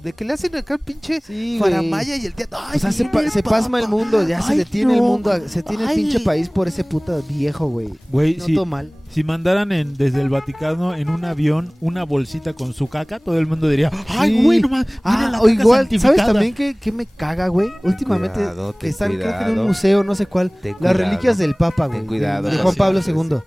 De que le hacen acá el pinche güey. faramaya y el teatro. O sea, se, pa- se pasma el mundo, ya se detiene el mundo, se tiene el pinche país por ese puta viejo, güey. Güey, no si, todo mal. si mandaran en, desde el Vaticano en un avión una bolsita con su caca, todo el mundo diría, ¡ay, Sí. güey, no mames! Ah, la o caca igual, ¿sabes santificada". también que, que me caga, güey? Últimamente cuidado, que ten están, creo que en un museo, no sé cuál, las cuidado. reliquias del Papa, güey. Ten cuidado, De, Juan sí, Pablo sí, II.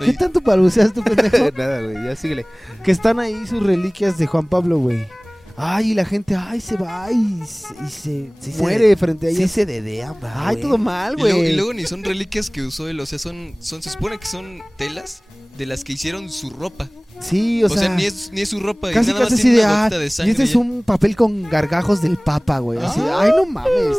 No, ¿Qué tanto balbuceas tú, pendejo? Nada, güey, ya síguele. que están ahí sus reliquias de Juan Pablo, güey. Ay, y la gente, ay, se va y se, y se Sí se muere de- frente a Sí ellos. se dedea, va, ay, güey. todo mal, Y luego, güey. y luego ni son reliquias que usó él, o sea, son, son, se supone que son telas de las que hicieron su ropa. Sí, o, O, sea, ni, es, ni es su ropa, y Casi, nada más casi así tiene de, una ah, de y este es un papel con gargajos del Papa, güey. Así, Ah. ay, no mames,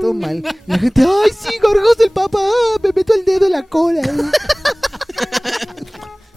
todo mal. Y la gente, ay, sí, gargajos del Papa, ah, me meto el dedo en la cola.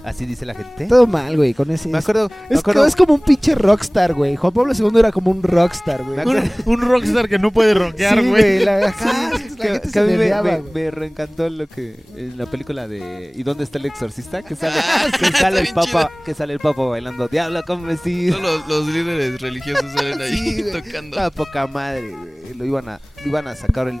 Así dice la gente. todo mal, güey, con ese. Me acuerdo, me es, acuerdo, es como un pinche rockstar, güey. Juan Pablo II era como un rockstar, güey. Un, un rockstar que no puede rockear, Sí, güey. güey, la, ajá, la que, gente que se a mí me, me- reencantó lo que en la película de ¿Y dónde está el exorcista? Que sale, Ah, que sale el papa, que sale el papa bailando diablo con vestido. Todos los, los líderes religiosos salen ahí Sí, tocando. Ah, poca madre, güey. Lo iban a lo iban a sacar el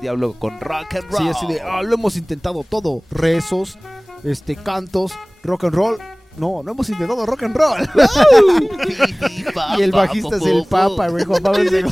diablo con rock and roll. Sí, así de, ah, lo hemos intentado todo. Rezos, este, cantos, rock and roll. No, no hemos intentado rock and roll. y el bajista es el Papa, güey, Juan Pablo II.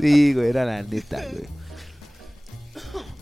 Sí, güey, era la neta, güey.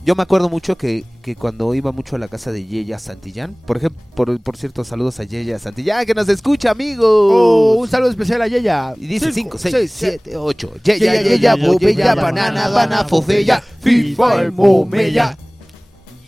Yo me acuerdo mucho que, que cuando iba mucho a la casa de Yeya Santillán, por ejemplo, por, por cierto, saludos a Yeya Santillán, que nos escucha, amigos. Oh, un saludo especial a Yeya. Y dice 5, Cinco, 6, seis, 7, 8. Yeya, Yeya, bobella, banana, Banana, bana, Bana, fofella, FIFA, FIFA,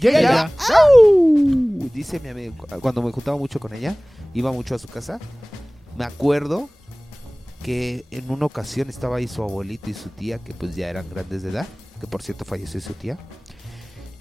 Momella. Yeya. Au. Dice mi amigo, cuando me juntaba mucho con ella, iba mucho a su casa. Me acuerdo que en una ocasión estaba ahí su abuelito y su tía, que pues ya eran grandes de edad, que por cierto falleció su tía.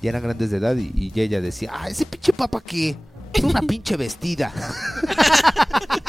Ya eran grandes de edad y, y ella decía, ah, ese pinche papa que es una pinche vestida.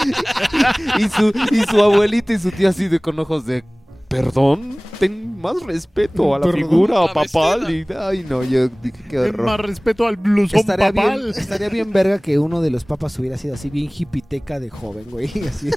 y, su, y su abuelito y su tía así de con ojos de, perdón, ten más respeto a la Perdón, figura la papal. Y, ay no, yo dije, qué Ten horror. más respeto al blusón Estaría papal. bien, estaría bien verga que uno de los papas hubiera sido así bien hippiteca de joven, güey. Así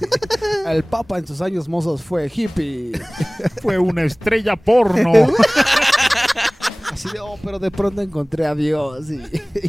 el papa en sus años mozos fue hippie. Fue una estrella porno. Así de, oh, pero de pronto encontré a Dios y,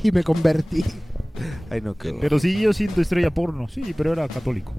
y me convertí. Ay no, qué pero sí, yo siento estrella porno. Sí, pero era católico.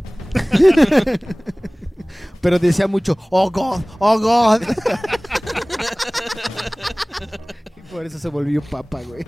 Pero decía mucho, oh God, oh God. y por eso se volvió papa, güey.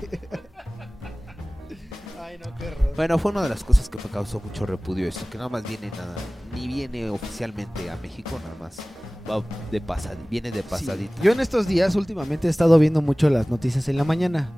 Ay, no, qué horror. Bueno, fue una de las cosas que me causó mucho repudio eso, que nada más viene nada, ni viene oficialmente a México, nada más va de pasad, viene de Sí, pasadita. Yo en estos días últimamente he estado viendo mucho las noticias en la mañana.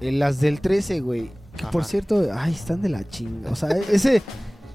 En las del 13, güey. Que por cierto, ay, están de la chinga. O sea, ese,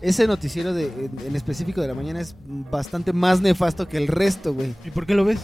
ese noticiero de, en, en específico de la mañana es bastante más nefasto que el resto, güey. ¿Y por qué lo ves?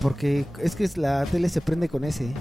Porque es que es- la tele se prende con ese.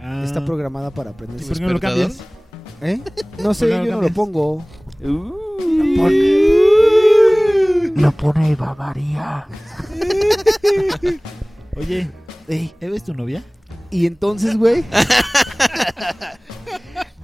Ah. Está programada para prender. ¿Y por qué no lo cambias? ¿Eh? No sé, ¿Por qué no yo lo no lo pongo. Lo pone Eva María. Oye, Ey, ¿Eva tu novia? Y entonces, güey.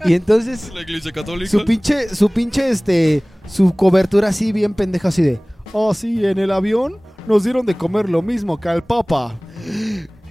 y entonces La iglesia católica. su pinche, su pinche, este, su cobertura así bien pendeja así de. Oh, sí, en el avión nos dieron de comer lo mismo que al Papa.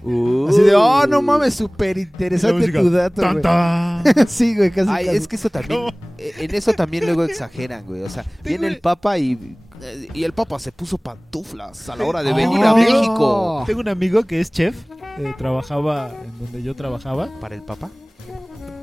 Así de, oh, no mames, súper interesante tu dato, tan, güey. tan. sí, güey, casi. Ay, casi. es que eso también, eh, en eso también luego exageran, güey. O sea, viene el Papa y, eh, y el Papa se puso pantuflas a la hora de Tengo venir a México. Tengo un amigo que es chef, eh, trabajaba en donde yo trabajaba. ¿Para el Papa?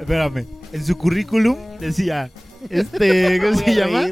Espérame, en su currículum decía, este, ¿cómo se llama?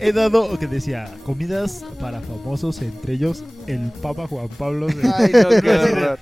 He dado, o que decía, comidas para famosos, entre ellos el Papa Juan Pablo. II. Ay, no, qué horror.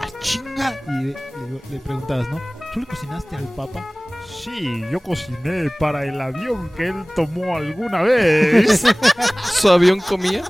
¡Ah, chinga! Y le, le- le preguntabas, ¿no? ¿Tú le cocinaste al Papa? Sí, yo cociné para el avión que él tomó alguna vez. ¿Su avión comía?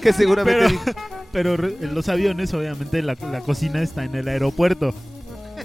Que seguramente pero, dijo, pero re- en los aviones, obviamente, la, la cocina está en el aeropuerto.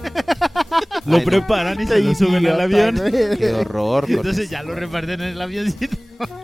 Lo Ay, no. preparan y se lo suben al avión. qué horror. Y entonces eso. ya lo reparten en el avioncito.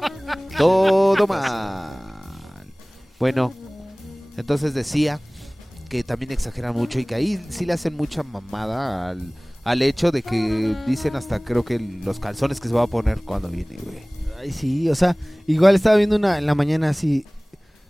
Todo mal. Bueno, entonces decía que también exageran mucho y que ahí sí le hacen mucha mamada al, al hecho de que dicen hasta creo que los calzones que se va a poner cuando viene, güey. Ay, sí, o sea, igual estaba viendo una en la mañana así.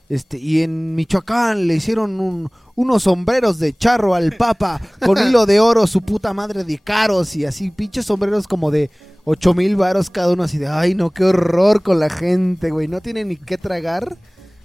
Este, y en Michoacán le hicieron un- unos sombreros de charro al Papa con hilo de oro, su puta madre de caros y así, pinches sombreros como de ocho mil varos cada uno, así de, ay no, qué horror con la gente, güey, no tiene ni qué tragar,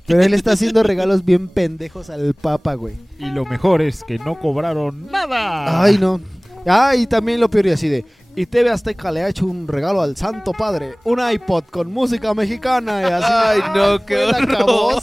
pero él está haciendo regalos bien pendejos al Papa, güey. Y lo mejor es que no cobraron nada. Ay, no. Ah, y también lo peor y así de. Y TV Azteca le ha hecho un regalo al Santo Padre, un iPod con música mexicana y así. Ay, no, qué horror.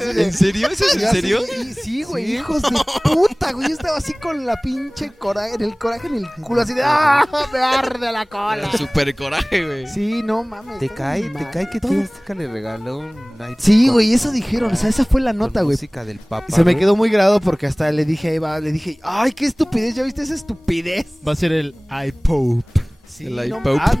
¿En serio? ¿Eso es en serio? sí, güey, hijos de puta, güey. Yo estaba así con la pinche coraje, en el coraje en el culo, así de ¡Ah! Me arde la cola. Super coraje, güey. Sí, no mames. Te cae, te cae que Todo- TV Azteca le regaló un iPod Sí, güey, eso dijeron. O sea, esa fue la nota, güey. música del Papa. Se me quedó muy grabado porque hasta le dije a Eva, le dije, ¡ay, qué estupidez! ¿Ya viste esa estupidez? Va a ser el iPope. Sí, El no iPop. ma-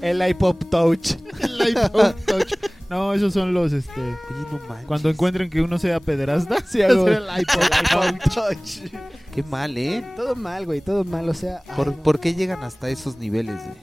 El iPop Touch. El iPod Touch. No, esos son los, este... Oye, no manches. Cuando encuentren que uno sea pederasta, Sí, hago- el iPod Touch. Qué mal, ¿eh? Todo mal, güey, todo mal, o sea... ay, ¿Por, no. por qué llegan hasta esos niveles, güey?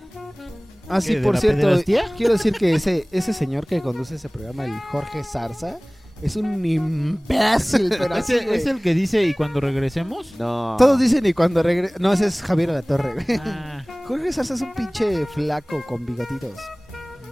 Ah, sí, ¿Qué, de por cierto, pederastía? quiero decir que ese, ese señor que conduce ese programa, el Jorge Zarza, es un imbécil, pero así, ¿Ese güey. es el que dice y cuando regresemos? No. Todos dicen y cuando regresa... No, ese es Javier Alatorre, güey. Ah, Jorge Zarza es un pinche flaco con bigotitos.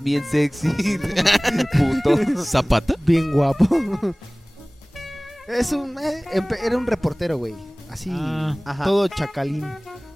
Bien sexy. El puto. ¿Zapata? Bien guapo. es un... eh, empe- era un reportero, güey. Así, Ah, ajá. todo chacalín.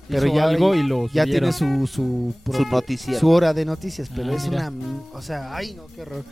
Pero hizo ya, algo y lo ya subieron. tiene su, su, Su noticiero. su hora de noticias, pero Ah, es mira. una... O sea, ay, no, qué horror.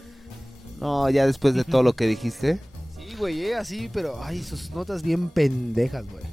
No, ya después de todo lo que dijiste. Sí, güey, eh, así, pero ay, sus notas bien pendejas, güey.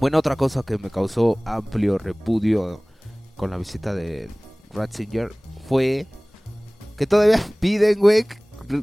Bueno, otra cosa que me causó amplio repudio con la visita de Ratzinger fue que todavía piden, güey,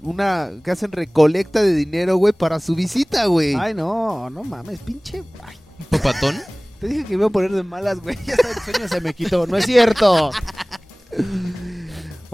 una que hacen recolecta de dinero, güey, para su visita, güey. Ay, no, no mames, pinche. Ay, ¿Un papatón? te dije que me iba a poner de malas, güey. Ya hasta el sueño se me quitó. No es cierto.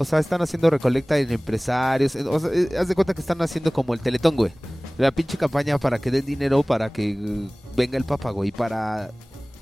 O sea, están haciendo recolecta en empresarios. eh, O sea, eh, haz de cuenta que están haciendo como el Teletón, güey. La pinche campaña para que den dinero para que eh, venga el Papa, güey, para...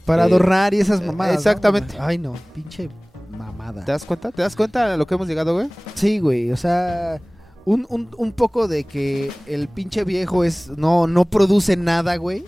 Para Eh, adornar y esas mamadas. ¿no? exactamente. Ay, no, pinche mamada. ¿Te das cuenta? ¿Te das cuenta de lo que hemos llegado, güey? Sí, güey, o sea, un, un, un poco de que el pinche viejo es no no produce nada, güey.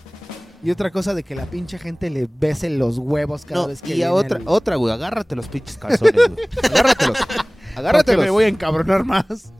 Y otra cosa de que la pinche gente le bese los huevos cada No, vez que y a otra, el- otra, güey, agárrate los pinches calzones, güey. Agárratelos. Agárratelos. me voy a encabronar más.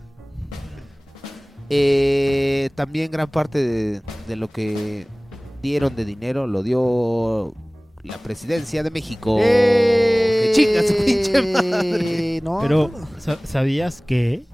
Eh, también gran parte de, de lo que dieron de dinero lo dio la presidencia de México. ¡Eh! ¡Que chinga su pinche madre! No, Pero, ¿sabías que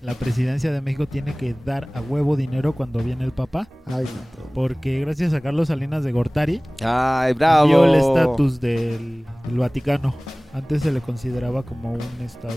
la presidencia de México tiene que dar a huevo dinero cuando viene el papá. Ay, no. Porque gracias a Carlos Salinas de Gortari Ay, bravo. dio el estatus del, del Vaticano. Antes se le consideraba como un estado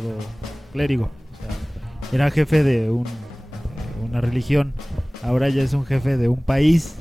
clérigo. O sea, era jefe de un, una religión. Ahora ya es un jefe de un país.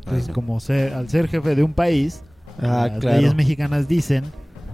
Entonces, como ser, al ser jefe de un país, Ah, las claro. leyes mexicanas dicen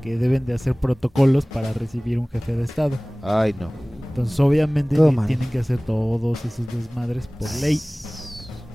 que deben de hacer protocolos para recibir un jefe de estado. Ay, no. Entonces, obviamente, tienen que hacer todos esos desmadres por ley.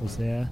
O sea,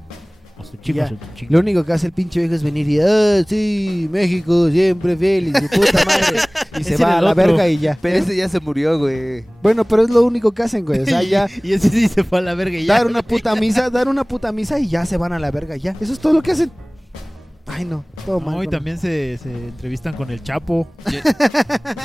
a su chico, Ya, a su chingo. Lo único que hace el pinche viejo es venir y, ah, sí, México siempre feliz, su puta madre. Y se va a la otro. verga y ya. Pero ese ya se murió, güey. Bueno, pero es lo único que hacen, güey. O sea, ya y ese sí se fue a la verga y ya. dar una puta misa, dar una puta misa y ya se van a la verga, ya. Eso es todo lo que hacen. Ay, no, todo mal. No, y también se, se entrevistan con el Chapo.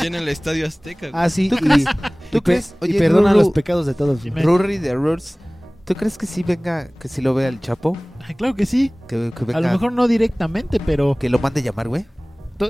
Llena el estadio Azteca. güey. Ah, sí, ¿Tú y, crees? y ¿Tú pe- crees? y Oye, perdona Ruru, los pecados de todos. Dime. Rory de Rurs, ¿tú crees que sí venga, que sí lo vea el Chapo? Ay, claro que sí. Que, que venga, A lo mejor no directamente, pero que lo mande llamar, güey.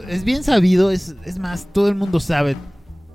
es bien sabido, es, es más, todo el mundo sabe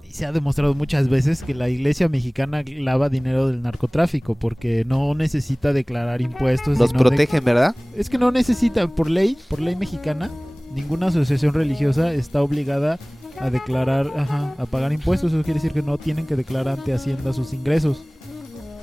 y se ha demostrado muchas veces que la iglesia mexicana lava dinero del narcotráfico porque no necesita declarar impuestos. Los de- protegen, ¿verdad? Es que no necesita, por ley, por ley mexicana, ninguna asociación religiosa está obligada a declarar, ajá, a pagar impuestos. Eso quiere decir que no tienen que declarar ante Hacienda sus ingresos.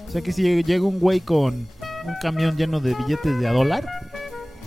O sea que si llega un güey con un camión lleno de billetes de a dólar,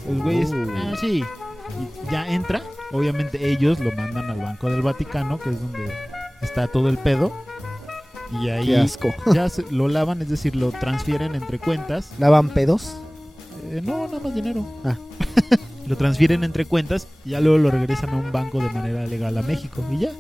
los güeyes, Uh. ah, sí, y ya entra. Obviamente ellos lo mandan al Banco del Vaticano, que es donde está todo el pedo. Y ahí Qué asco. ya se- lo lavan, es decir, lo transfieren entre cuentas. ¿Lavan pedos? Eh, no, nada más dinero. Ah. lo transfieren entre cuentas y ya luego lo regresan a un banco de manera legal a México. Y ya.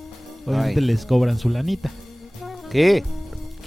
Obviamente Ay. les cobran su lanita. ¿Qué?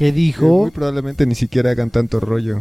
¿Qué Que dijo? Muy probablemente ni siquiera hagan tanto rollo.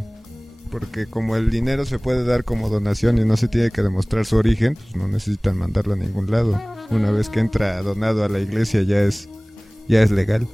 Porque como el dinero se puede dar como donación y no se tiene que demostrar su origen, pues no necesitan mandarlo a ningún lado. Una vez que entra donado a la iglesia ya es ya es legal.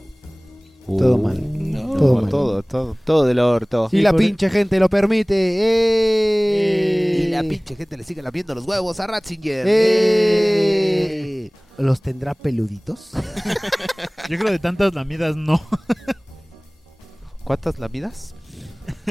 Todo mal. No, Todo mal. todo, todo, todo del orto. Y Sí, la pinche gente lo permite. ¡Eh! Y la pinche gente le sigue lamiendo los huevos a Ratzinger. ¡Eh! ¿Los tendrá peluditos? Yo creo de tantas lamidas no. ¿Cuántas lamidas?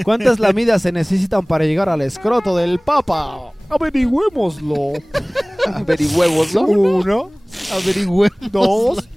¿Cuántas lamidas se necesitan para llegar al escroto del Papa? Averigüémoslo. Averigüemos, ¿no? Uno. Averigüe. Dos.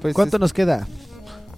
Pues, ¿Cuánto es- nos queda?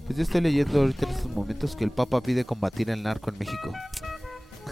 pues yo estoy leyendo ahorita en estos momentos que el Papa pide combatir el narco en México.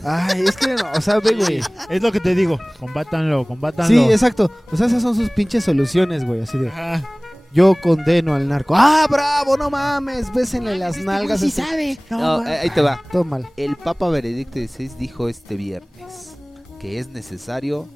Ay, es que, no, o sea, ve, güey. Es lo que te digo. Combátanlo, combátanlo. Sí, exacto. O sea, esas son sus pinches soluciones, güey. Así de, Ajá. Yo condeno al narco. ¡Ah, bravo! No mames. Bésenle las nalgas. sí Este- sabe. No, ahí te va. Todo mal. El Papa Benedicto XVI dijo este viernes que es necesario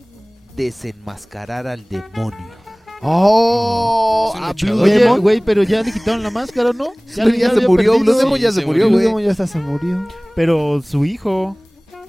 desenmascarar al demonio. ¡Oh! Blue Oye, Demon. güey, pero ya le quitaron la máscara, ¿no? Ya, ya se murió, perdido. Blue Demon ya Sí, se se murió, Blue güey. Demon ya hasta se murió. Pero su hijo,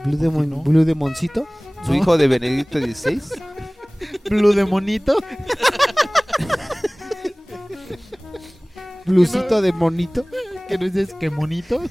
Blue Demon, ¿no? Blue Demoncito. Su hijo de Benedicto XVI. Blue Demonito. Blucito de monito. Que no dices que monito.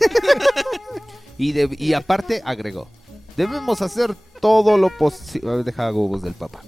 Y, de- y aparte agregó, debemos hacer todo lo posible... A ver, deja voz del Papa.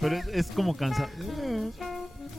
Pero es, es como cansa. Como,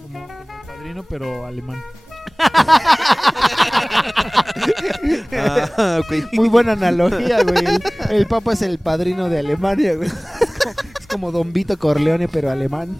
como el padrino, pero alemán. Ah. Muy buena analogía, güey. El, el Papa es el padrino de Alemania, güey. Es como, es como Don Vito Corleone, pero alemán.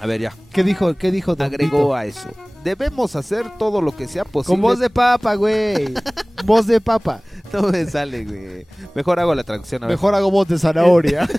A ver, ya. ¿Qué dijo, qué dijo Don Agregó Vito? a eso. Debemos hacer todo lo que sea posible. Con voz de papa, güey. voz de papa. No me sale, güey. Mejor hago la traducción. A ver. Mejor hago voz de zanahoria.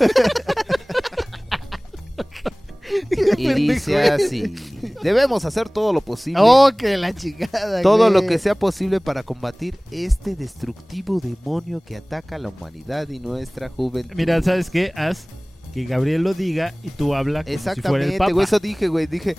Y dice así. Debemos hacer todo lo posible. oh, que la chingada, todo güey. lo que sea posible para combatir este destructivo demonio que ataca a la humanidad y nuestra juventud. Mira, ¿sabes qué? Haz que Gabriel lo diga y tú habla como si fuera el Exactamente, papa. güey. Eso dije, güey. Dije.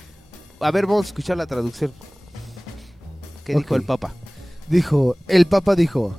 A ver, vamos a escuchar la traducción. ¿Qué dijo el Papa? Dijo, el Papa dijo.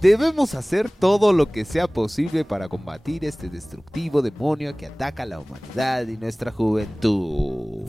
Debemos hacer todo lo que sea posible para combatir este destructivo demonio que ataca a la humanidad y nuestra juventud.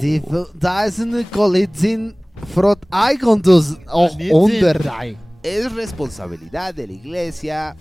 Frot Eikontus auch Kolitzin. Unterrei. Es responsabilidad de la iglesia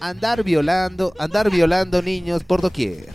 andar violando, andar violando niños por doquier.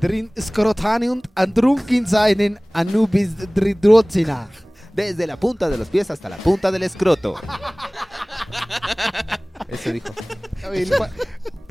drin Skrotanium and drunken seinen Anubis Dridrotzina. Desde la punta de los pies hasta la punta del escroto. Eso dijo. El, pa-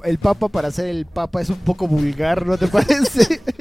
el papa para ser el papa es un poco vulgar, ¿no te parece?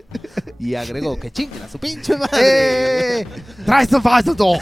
Y agregó que chinguen a su pinche madre. ¡Eh! ¡Traes tu falso todo!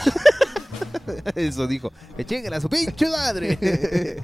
Eso dijo. Que chinguen a su pinche madre.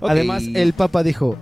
Además, el papa dijo,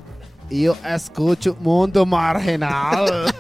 yo escucho mundo marginal.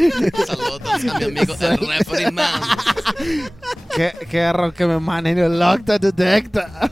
Saludos a mi amigo el referee man. que, quiero que me manden el Locta Detecta.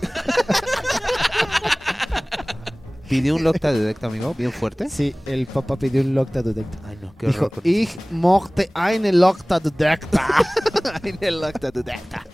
¿Pidió un Locta Detect, amigo? ¿Bien fuerte? Sí, el papa pidió un Locta Detecta. Ay, no, qué Dijo, horror. ich mochte eine Locta Detecta. Eine Locta Detecta.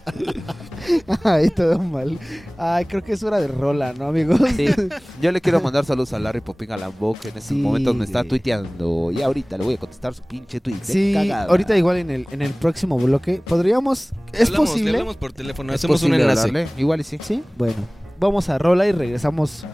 Ay, todo mal. Ay, creo que es hora de rola, ¿no, amigos? Sí. Yo le quiero mandar saludos a Larry Popín Alambo, que en estos Sí. momentos me está tuiteando. Y ahorita le voy a contestar su pinche tweet. Sí, cagada. ahorita igual en el, en el próximo bloque podríamos... ¿Es Hablamos, posible? Le hablamos por teléfono, ¿Es hacemos un posible enlace. hablarle? Igual y sí. Sí, bueno. Vamos a rola y regresamos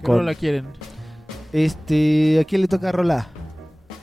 ¿Qué con... rola quieren? Este, ¿a quién le toca rola?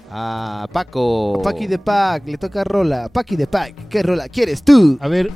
A Paco. A Paki de Pac, le toca rola. Paki de Pac, ¿qué rola quieres tú? A ver,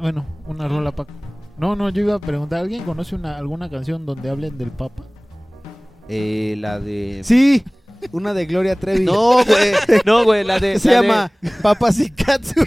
bueno, una rola Paco. No, no, yo iba a preguntar, ¿alguien conoce una, alguna canción donde hablen del Papa? Eh, la de. Sí, una de Gloria Trevi. No, güey. No, güey. La de. Se la de- llama Papa Sikatsu.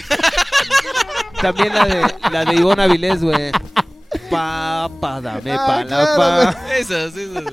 También la de, la de Ivonne Avilés, güey. Papa, dame Ah, pa la claro, pa. Esas, esas.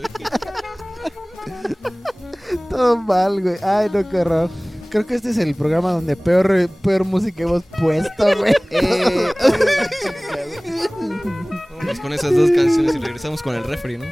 Todo mal, güey. Ay, no, qué horror. Creo que este es el programa donde peor, peor música hemos puesto, güey. Eh, Vamos con esas dos canciones y regresamos con el referee, ¿no?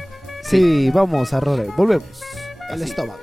Sí, vamos a rola. Volvemos. El estómago.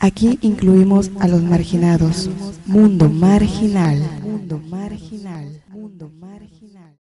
Aquí incluimos a los marginados. Mundo marginal. Mundo marginal. Mundo marginal.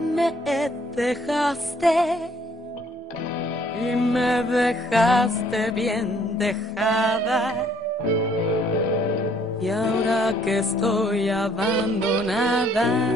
Me dejaste y me dejaste bien dejada. Y ahora que estoy abandonada,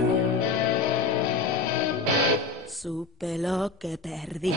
supe lo que perdí.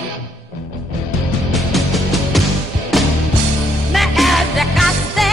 Dejaste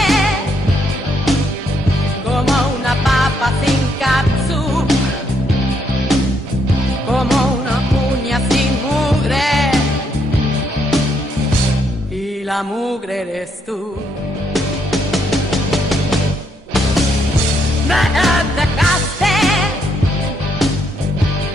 como una papa sin capsu como una uña sin mugre y la mugre eres tú. Me dejaste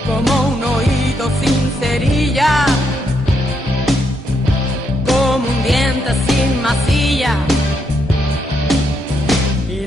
como un oído sin cerilla, como un diente sin masilla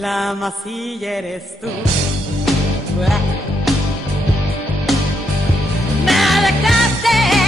la masilla eres tú. Me dejaste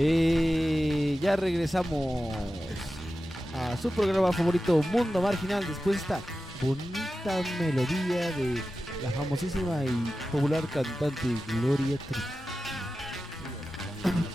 Eh, ya regresamos a su programa favorito Mundo Marginal después de esta bonita melodía de la famosísima y popular cantante Gloria Trevi.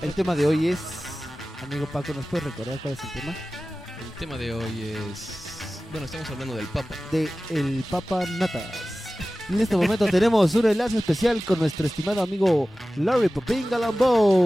El tema de hoy es, amigo Paco, ¿nos puedes recordar cuál es el tema? El tema de hoy es. Bueno, estamos hablando del Papa. De El Papa Natas. En este momento tenemos un enlace especial con nuestro estimado amigo Larry Popinga Lambo.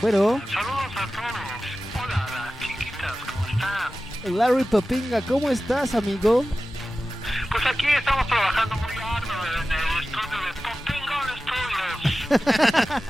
Bueno. Saludos a todos. Hola, las chiquitas, ¿cómo están? Larry Popinga, ¿cómo estás, amigo? Pues aquí estamos trabajando muy arduo en el estudio de Popinga Studios.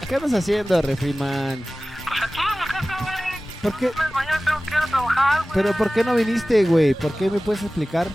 ¿Qué andas haciendo, Refriman? Pues aquí en la casa, güey. ¿Por qué? Mañana tengo que ir a trabajar, güey. ¿Pero por qué no viniste, güey? ¿Por qué me puedes explicar?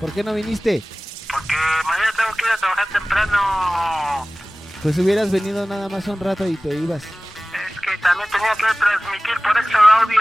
¿Por qué no viniste? Porque mañana tengo que ir a trabajar temprano. Pues hubieras venido nada más un rato y te ibas. Es que también tenía que transmitir por extra audio.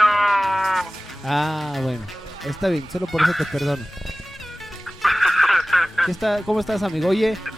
Ah, bueno. Está bien, solo por eso te perdono. ¿Qué está, ¿Cómo estás, amigo? Oye. No,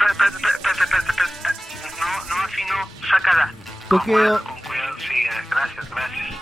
no, así no. Sácala. ¿tú Con qué, cuidado, con cuidado, sí, gracias, gracias.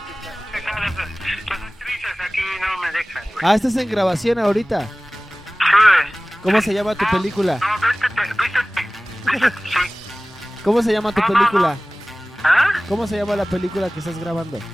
Las actrices aquí no me dejan, güey. Ah, estás en grabación ahorita. Sí. ¿Cómo se llama tu película? No, vístete, vístete, vístete, sí. ¿Cómo se llama tu película? ¿Ah? ¿Cómo se llama la película que estás grabando? Este,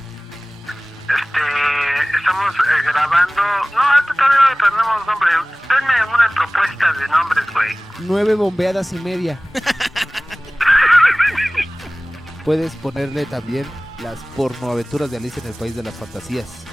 estamos eh, grabando... No, todavía no tenemos nombre. Denme una propuesta de nombres, güey. Nueve bombeadas y media. Puedes ponerle también las pornoaventuras de Alicia en el País de las Fantasías.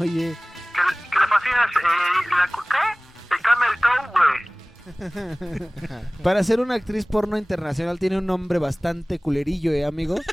Oye, que, que le fascinas eh, la... ¿Qué? El camel toe, güey. para ser una actriz porno internacional tiene un nombre bastante culerillo, ¿eh, amigo?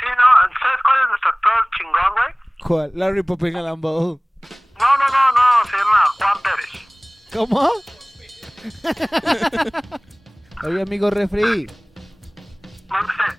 Sí, no, ¿sabes cuál es nuestro actor chingón, güey? ¿Cuál? Larry Popping Lambo. No, no, no, no, se llama Juan Pérez. ¿Cómo? Oye, amigo refri, ¿Dónde está?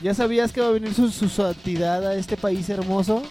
¿ya sabías que va a venir su, su santidad a este país hermoso?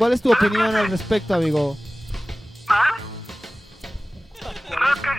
¿Cuál es tu opinión al respecto, amigo? ¿Ah? Creo que...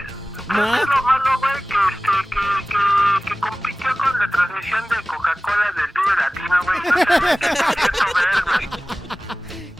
Creo que lo malo, güey, que, este, que, que, que compitió con la transmisión de Coca-Cola del Vive Latino, güey. No qué ver, güey.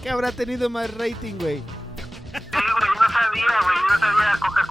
Que habrá tenido más rating, güey. Sí, güey, no sabía, güey, no sabía Coca-Cola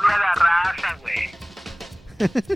El otro se movía la raza, güey.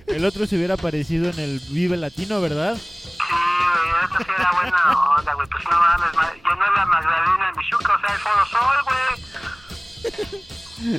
El otro se hubiera aparecido en el Vive Latino, ¿verdad? Sí, güey, el otro sí era buena onda, güey, pues no mames, ma- llenó la Magdalena de Michuca, o sea, el Foro Sol, güey.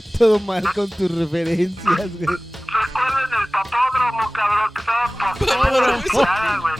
Todo mal con tus referencias, güey. Recuerden el papódromo, cabrón, que estaba papódromo, güey.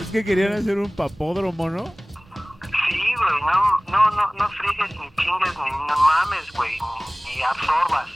Es que querían hacer un papódromo, ¿no? Sí, güey, no, no, no, no frigues ni chingues ni no mames, güey, absorbas.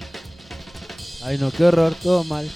Ay, no, qué horror, todo mal.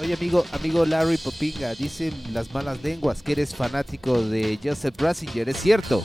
Oye, amigo, amigo Larry Popinga, dicen las malas lenguas que eres fanático de Joseph Ratzinger, ¿es cierto?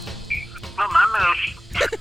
No mames.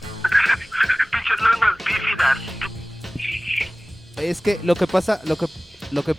Pinches lenguas bífidas. Es que lo que pasa, lo que, lo que,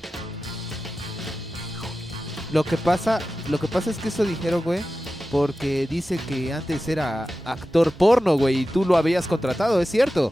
lo que pasa, lo que pasa es que eso dijeron, güey, porque dice que antes era actor porno, güey, y tú lo habías contratado, ¿es cierto?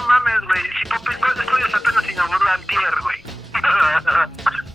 No, mames, güey, si Popingo estudias apenas inauguró la antier, güey.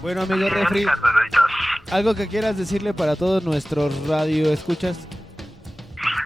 Bueno, amigo Refri, algo que quieras decirle para todos nuestros radio escuchas.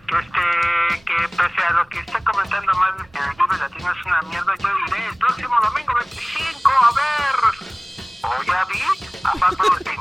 Que este, que pese a lo que está comentando más que el Vive Latino es una mierda, yo iré el próximo domingo 25 a ver. O ya vi a Bunny.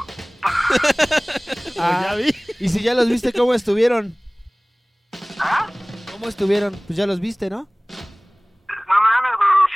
Ah, Y si ya los viste, ¿cómo estuvieron? ¿Ah? ¿Cómo estuvieron? Pues ya los viste, ¿no?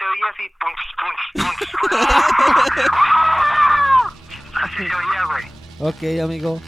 Se oía así, punch, punch, punch. Así se oía, güey. Ok, amigo.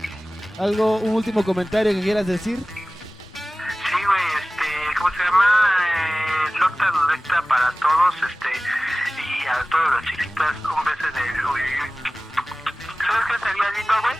¿Algo, un último comentario que quieras decir? Sí, güey, este, ¿cómo se llama? Eh, nota directa para todos, este, y a todos los chiquitos, un beso en el... Uy. ¿Sabes qué sería lindo, güey?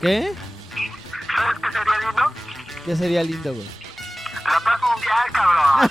¿Qué? ¿Sabes qué sería lindo? Ya sería lindo, güey. La paz mundial, cabrón.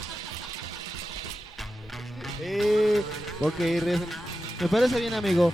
Eh, ok. Me parece bien, amigo.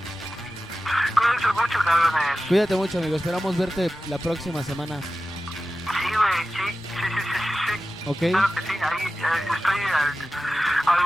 Cuídense mucho, cabrones. Cuídate mucho, amigo. Esperamos verte la próxima semana. Sí, güey, sí, sí, sí, sí, sí, sí. ¿Ok? Claro que sí, ahí, eh, estoy al, al,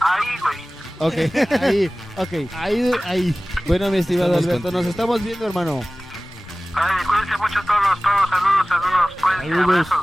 ahí, güey. Ok, ahí, ok. Ahí, ahí. Bueno, mi estimado Estamos Alberto, nos contigo. estamos viendo, hermano. Ay, cuídense mucho todos, todos, saludos, saludos, pues, Saludos. abrazos.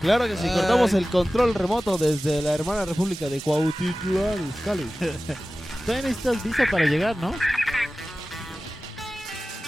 Claro que sí, Ay. cortamos el control remoto desde la hermana república de Cuautitlán, Izcalli. Todavía necesitas visa para llegar, ¿no?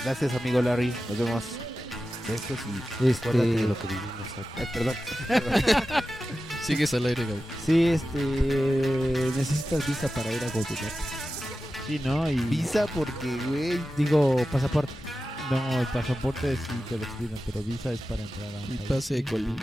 Gracias, amigo Larry. Nos vemos. Besos y Este- acuérdate de lo que vivimos. Ay, perdón. Sigues al aire, Gaby. Sí, este. Necesitas visa para ir a Cuautitlán. Sí, ¿no? Y... Visa porque, güey. Digo, pasaporte. No, el pasaporte sí te lo piden, pero visa es para entrar a un Y país. pase de colín.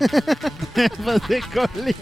Pase colín.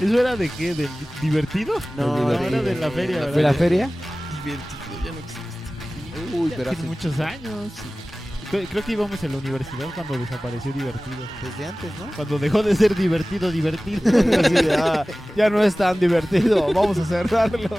¿Eso era de qué? ¿Del divertido? No, era de- de la feria, ¿verdad? ¿De la feria? Divertido, ya no existe. Uy, Ya pero hace muchos años. Creo, que íbamos en la universidad cuando desapareció divertido. desde antes, ¿no? Cuando dejó de ser divertido, divertido. De, ah, ya no es tan divertido, vamos a cerrarlo.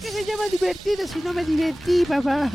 ¿Qué se llama divertido si no me divertí, papá?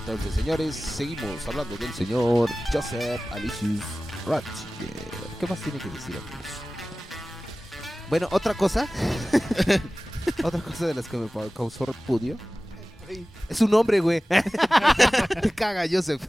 Entonces, señores, seguimos hablando del señor Joseph Alicius Ratzinger. ¿Qué más tiene que decir, amigos? Bueno, otra cosa. otra cosa de las que me causó repudio. Es un hombre, güey. Te caga, Joseph.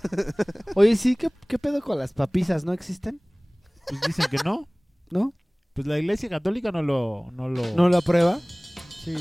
Oye, sí, ¿qué, qué pedo con las papizas? ¿No existen? Pues dicen que no. ¿No? Pues la iglesia católica no lo... No lo, ¿No lo aprueba? Sí.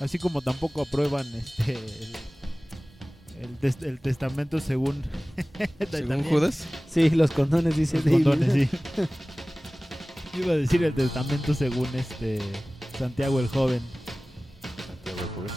Así como tampoco aprueban este... El, el, tes- el testamento según... ¿Según Judas? Sí, los condones dicen. Los condones, sí. Iba a decir el testamento según este... Santiago el joven.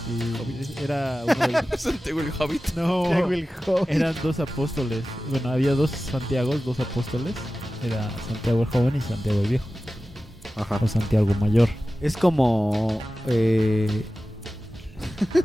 Y era uno de los- Santiago el Hobbit. No, Santiago el joven. eran dos apóstoles. Bueno, había dos Santiagos, dos apóstoles. Era Santiago el joven y Santiago el viejo. Ajá. O Santiago mayor. Es como. Eh,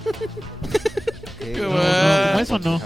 Qué No, mal. no, eso no.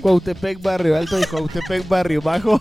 Cuautepec Barrio Alto y Cuautepec Barrio Bajo.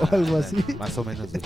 o algo así. Más o menos, güey.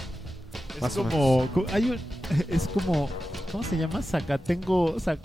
Es o como, co- hay un, es como, ¿cómo se llama? Zacatengo, Zac-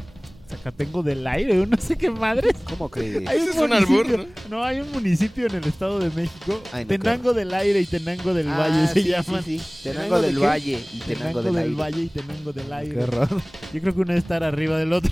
Zacatengo del aire, no sé qué madres. ¿Cómo crees? Hay un es un albur, no, hay un municipio en el estado de México, Ay, no, Tenango del aire y Tenango del Ah, Valle se sí, llaman. sí. Tenango ¿Tenango de del qué? Valle y Tenango, Tenango del, del Aire. Valle y Tenango del aire. Qué raro. Yo creo que uno debe estar arriba del otro.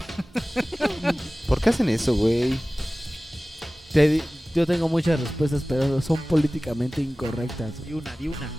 ¿Por qué hacen eso, güey? Te yo tengo muchas respuestas, pero son políticamente incorrectas. Y una, y una.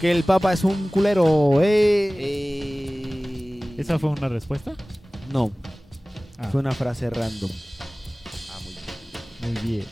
Que el Papa es un culero, eh. Eh... ¿Esa fue una respuesta? No, Ah, fue una frase random. Ah, muy bien. muy bien.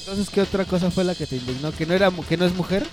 Entonces, ¿qué otra cosa fue la que te indignó? ¿Que no, era, mu- que no es mujer?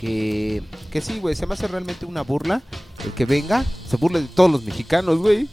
Que, que sí, güey, se me hace realmente una burla. El que venga, se burle de todos los mexicanos, güey.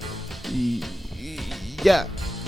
Y, y- y ya.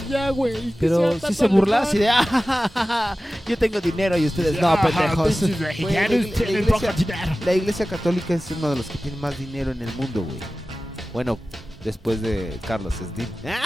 Ya, güey. Pero si se burla así de, "Ah, yo tengo dinero y ustedes no, pendejos. Güey, la, igle- la iglesia, la iglesia católica es uno de los que tiene más dinero en el mundo, güey. Bueno, después de Carlos Slim.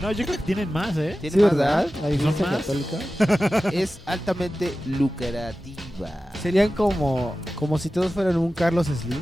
No, yo creo que tienen más, ¿eh? Tiene Sí, más, ¿verdad? La iglesia más? católica. Es altamente lucrativa. Serían como, como si todos fueran un Carlos Slim.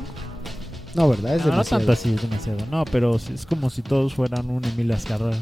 No, ¿verdad? Es no, no demasiado. tanto así, es demasiado. No, pero sí, es como si todos fueran un Emilio Azcárraga.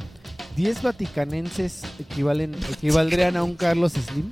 10 vaticanenses equivalen, equivaldrían a un Carlos Slim.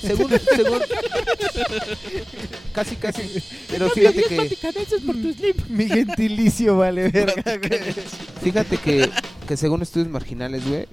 Según, según, casi, casi. Pero fíjate que, por tu slip. Mi gentilicio vale verga, güey. fíjate que, que según estudios marginales, güey,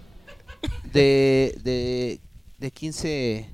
de, de, de 15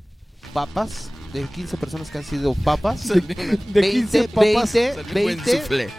papas, de 15 personas que han sido papas, De- de 15 papas, 20, salió un buen 20, soufflé.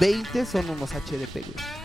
20 son unos HDP, güey.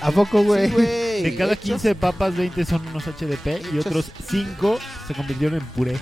¿A poco, güey? Sí. De cada Hechos- 15 papas, 20 son unos HDP y otros 5 se convirtieron en puré.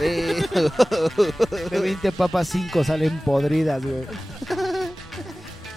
Eh, De 20 papas, 5 salen podridas, güey.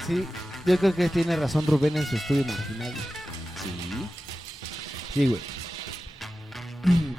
Sí, yo creo que tiene razón Rubén en su estudio marginal. sí. Sí, güey.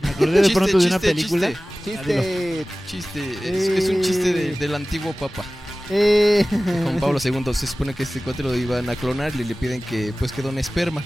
Me acordé de Chiste, pronto de una chiste, película. Chiste. Chiste, es, es un chiste de- Eh. del antiguo papa. Eh. Juan Pablo II se supone que este cuate lo iban a clonar y le piden que pues que done esperma.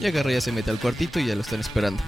Y agarra ya se mete al cuartito y ya lo están esperando.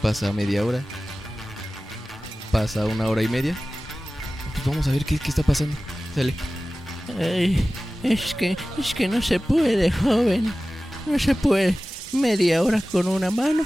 Pasa media hora. Pasa una hora y media. Pues vamos a ver qué, qué está pasando. Sale. Ay, es que, es que no se puede, joven. No se puede. Media hora con una mano.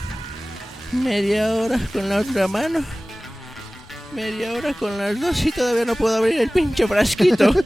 Media hora con la otra mano. Media hora con las dos y todavía no puedo abrir el pinche frasquito.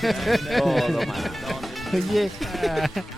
Todo mal. Oye,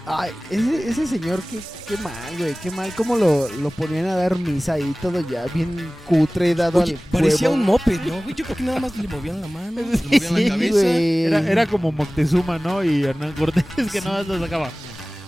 ay, ese, ese señor, qué, qué mal, güey, qué mal. ¿Cómo lo, lo ponían a dar misa y todo ya bien cutre, dado Oye, al parecía huevo? un moped, ¿no? güey? Yo creo que nada más le movían la mano, le Sí, movían la cabeza. güey. Era, era como Moctezuma, ¿no? Y Hernán Cortés que nada más lo sacaba.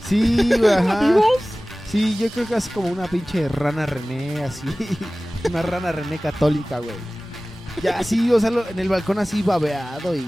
Sí, güey, ajá. Sí, yo creo que es como una pinche rana René, así. Una rana René católica, güey. Ya, sí, o sea, lo- en el balcón así babeado y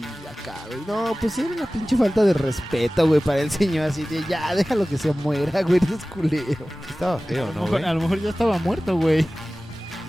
acá, güey. No, pues era una pinche falta de respeto, güey, para el señor. Así de, ya, déjalo que se muera, güey, eres culero. Estaba A feo, lo, ¿no, mejor, güey? a lo mejor ya estaba muerto, güey.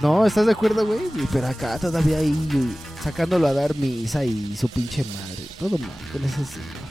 No, ¿estás de acuerdo, güey? Pero acá todavía ahí güey, sacándolo a dar misa y su pinche madre. Todo mal con ese señor.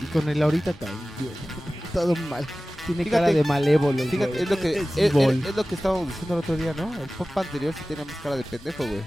Y con el ahorita también. Todo mal. Tiene Fíjate- cara de malévolo. el Fíjate, güey. es lo que Es es, lo que estábamos diciendo el otro día, ¿no? El papa anterior sí tenía más cara de pendejo, güey.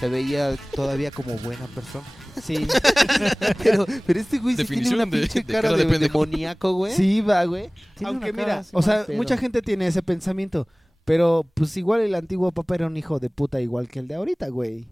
Se veía todavía como buena persona. Sí. pero, pero este güey sí tiene una de- pinche de cara cara de, demoníaco, güey. Sí, va, güey. Tiene Aunque mira, o sea, pedo. mucha gente tiene ese pensamiento. Pero pues igual el antiguo papa era un hijo de puta igual que el de ahorita, güey.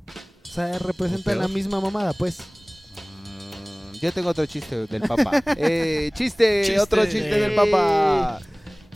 O sea, representa peor. la misma mamada, pues. Mm, Yo tengo otro chiste del papa. eh, chiste, Chiste. otro chiste del papa.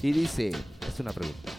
Y dice, es una pregunta.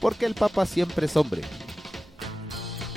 ¿Por qué el papa siempre es hombre?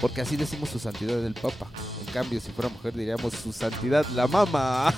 Porque así decimos su santidad del papa. En cambio, si fuera mujer diríamos su santidad la mama.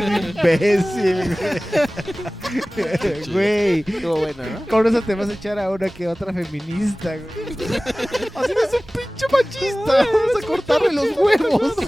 un imbécil, güey. Estuvo bueno, ¿no? Con eso te vas a echar a una que otra feminista, güey. Así es un pinche machista. Vamos a cortarle los huevos.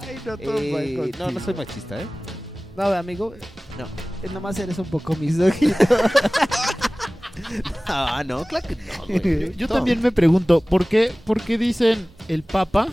Ay, no, todo Eh, mal no, no soy machista, ¿eh? No, amigo. Eh, Nomás eres un poco misógino. Ah, no, claro que no, Yo, güey. yo No. también me pregunto, ¿por qué, por qué dicen el papa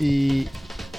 y,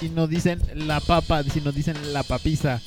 y no dicen la papa, sino dicen la papisa?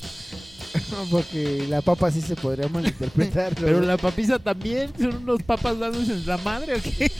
Porque la papa sí se podría malinterpretar. Pero la papisa también son unos papas dándose en la madre o qué?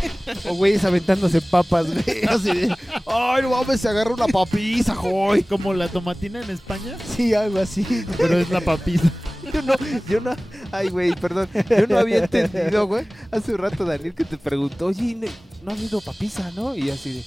O güeyes aventándose papas, güey. Así de. Ay, no mames, se agarra una papisa, joy. Como la tomatina en España, Sí, algo así. pero es la papisa. Yo no, yo no, ay, güey, perdón, yo no había entendido, güey. Hace un rato Daniel que te preguntó, oye, no, no ha habido papisa, ¿no? Y así de,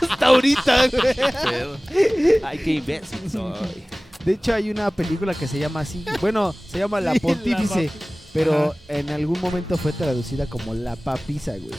Hasta ahorita, güey. Ay, qué imbécil soy. De hecho, hay una película que se llama así. Bueno, se llama La Pontífice. Pero Ajá. en algún momento fue traducida como La Papisa, güey.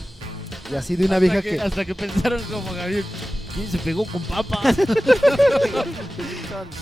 Y así de una hasta vieja que, que. Hasta que pensaron como Gabriel, ¿quién se pegó con papa?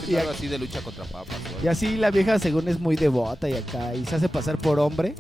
Y algo así de lucha contra papas, güey. Y así la vieja, según es muy devota y acá. Y se hace pasar por hombre.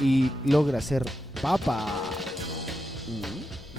Y logra ser papa.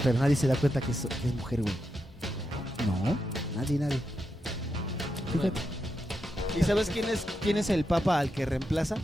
Pero nadie se da cuenta que es, que es mujer, güey. No, nadie, nadie. Fíjate. ¿Y sabes quién es, quién es el papa al que reemplaza?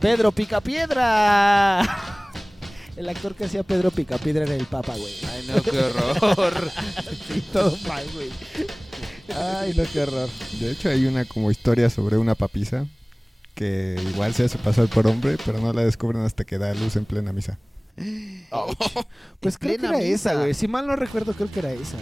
Pedro Picapiedra. El actor que hacía Pedro Picapiedra era el papa, güey. Ay, no, qué horror. sí, todo mal, güey. Ay, no, qué horror. De hecho, hay una como historia sobre una papisa que igual se hace pasar por hombre, pero no la descubren hasta que da luz en plena misa. Pues creo que era esa, güey. Si mal no recuerdo, creo que era esa.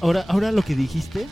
Ahora, ahora lo que dijiste,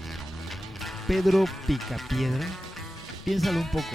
Pedro Picapiedra, piénsalo un poco.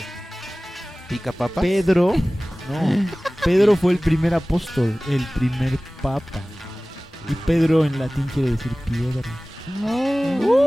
¿Pica papa? Pedro, no, Pedro fue el primer apóstol, el primer papa. Y Pedro en latín quiere decir piedra.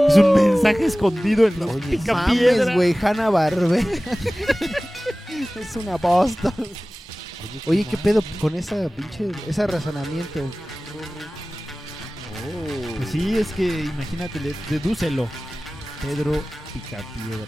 Es un mensaje escondido en los Mames, picapiedra. güey, Hanna Barbe. es un apóstol. Oye, ¿qué pedo con esa pinche, ese razonamiento? Pues sí, es que imagínate, dedúcelo. Pedro Picapiedra.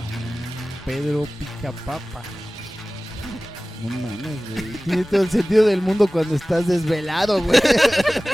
Ah, Pedro Picapapa. No mames, güey. Tiene todo el sentido del mundo cuando estás desvelado, güey.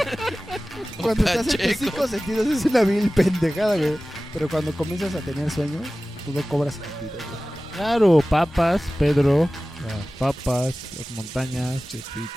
cuando estás en tus cinco sentidos es una vil pendejada, güey. Pero cuando comienzas a tener sueño, todo cobra sentido, güey. Claro, papas, Pedro, las papas, las montañas,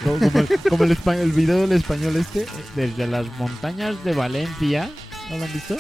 co- como, el, como el, espa- el video del español este, eh, desde las montañas de Valencia, ¿no lo han visto?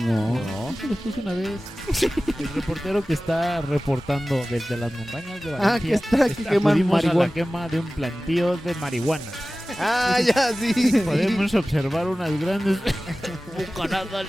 No. No, se los puse una vez. El reportero que está reportando desde las montañas de Ah, Valencia. que está- que queman acudimos a marihuana. la quema de un plantío de marihuana. Ah, ya, sí. Podemos observar unas grandes bucanadas.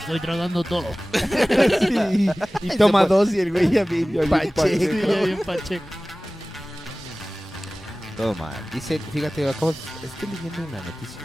Estoy tragando todo. Sí. Y toma dos y el güey ya bien pacheco. Sí, ya bien pacheco. Todo mal. Dice, fíjate, acabo, estoy leyendo una noticia.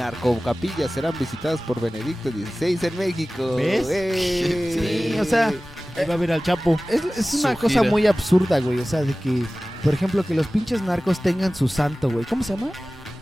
Narcocapillas serán visitadas por Benedicto XVI en México. ¿Ves? ¡Eh! Sí, o sea, Ahí va a ver al Chapo. Es, es una Su cosa gira. muy absurda, güey. O sea, de que, por ejemplo, que los pinches narcos tengan su santo, güey. ¿Cómo se llama?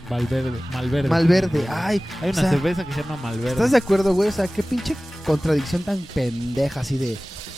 Malverde. Malverde. Malverde. Ay, Hay o una sea, cerveza que se llama Malverde. ¿Estás de acuerdo, güey? O sea, qué pinche contradicción tan pendeja así de...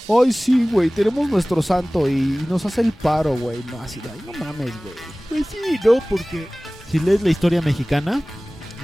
Ay, sí, güey, tenemos nuestro santo y nos hace el paro, güey. No, así de, ay, no mames, güey. Pues sí, no, porque si lees la historia mexicana,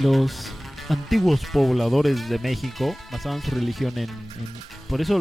los antiguos pobladores de México basaban su religión en, en- por eso,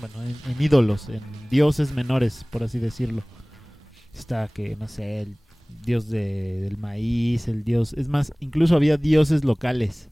bueno, en, en ídolos, en dioses menores, por así decirlo. Está que, no sé, el dios de- del maíz, el dios, es más, incluso había dioses locales.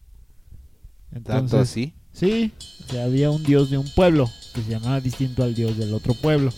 ¿Tanto así? Sí, o sea, había un dios de un pueblo que se llamaba distinto al dios del otro pueblo.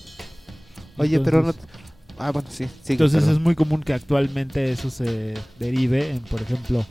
Oye, pero no... Entonces- Ah, bueno, sí. sigue, entonces perdón. es muy común que actualmente eso se derive en, por ejemplo,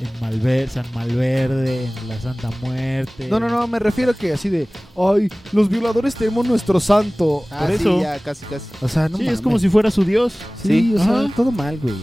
en Malver, San Malverde, en la Santa Muerte. No, no, no, me refiero que así de... Ay, los violadores tenemos nuestro santo. Ah, por sí, eso. ya, casi, casi. O sea, no sí, mames. es como si fuera su dios. Sí, Sí. o sea, Ajá. todo mal, güey.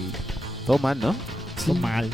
Todo mal, ¿no? Sí. Tomal.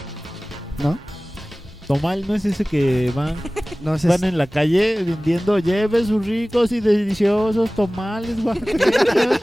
¿No? Tomal no es ese que van, No, van en la calle vendiendo, lleve sus ricos y deliciosos tomales oaxaqueños".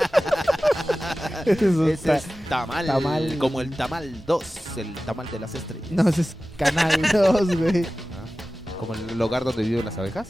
Eso Ese es tamal, tamal. Como el tamal 2, el tamal de las estrellas. No, ese es Canal 2, güey. Ah, Como el lugar donde viven las abejas.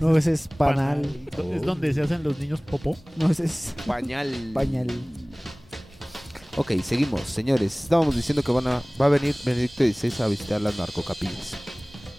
No, ese es Panal. Es donde se hacen los niños popó. No, ese es Pañal. Pañal. Ok, seguimos, señores. Estábamos diciendo que van a, va a venir Benedicto XVI a visitar las narcocapillas.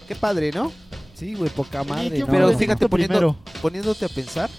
Qué padre, ¿no? Sí, güey, poca madre. ¿quién ¿no? Pero fíjate, poniendo, poniéndote a pensar,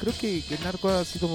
creo que, que el narco ha sido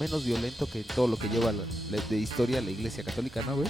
menos violento que todo lo que lleva la- la- de historia la iglesia católica, ¿no, güey?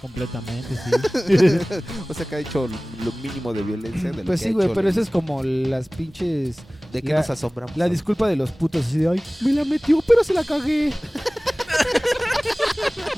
Completamente, sí. o sea, que ha hecho lo, mínimo de violencia de lo Pues que sí, güey, pero eso es como las pinches... ¿De qué la- nos asombramos? La disculpa de los putos así de, ay, me la metió, pero se la cagué.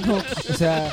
no, o sea,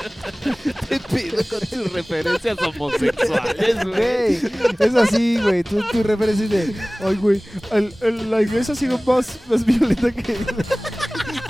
te pido con tus referencias homosexuales, güey, es así, güey, tú, tu referencia es de, ay, güey, el- el- la iglesia ha sido más, más violenta que...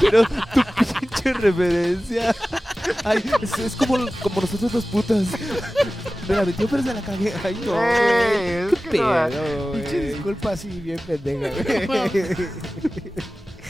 Pero tu pinche referencia. Ay, es, es como, como nosotros los putas. Me la metió, pero se la cagué. Ay, no, Eh, Qué pedo, Pinche disculpa así bien pendeja, güey.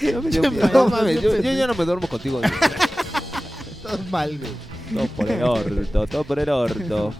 Yo, me yo- entiendo. no mames, yo, yo ya no me duermo contigo. Todo mal, güey. Todo por el orto, todo por el orto.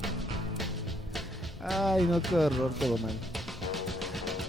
Ay, no, qué horror, todo mal.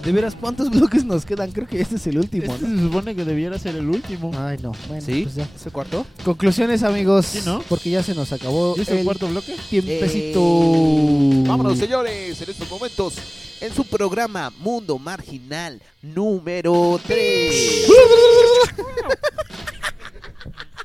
De veras, ¿cuántos bloques nos quedan? Creo que este es el último, Este ¿no? se supone que debiera ser el último. Ay, no. Bueno, ¿Sí? pues ya. ¿Ese cuarto? Conclusiones, amigos. Sí, ¿no? Porque ya se nos acabó ¿Y es el el cuarto bloque? tiempecito. Eh, vámonos, señores, en estos momentos, en su programa Mundo Marginal número 3.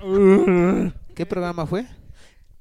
¿Qué programa fue?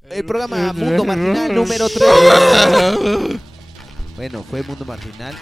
El programa Mundo Marginal número 3. Bueno, fue Mundo Marginal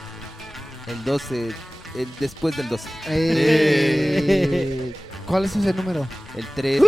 el 12, el después del 12. Eh, ¿Cuál es ese número? El 3.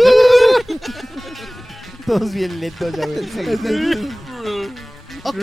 Todos bien lentos, ya ves. Ok.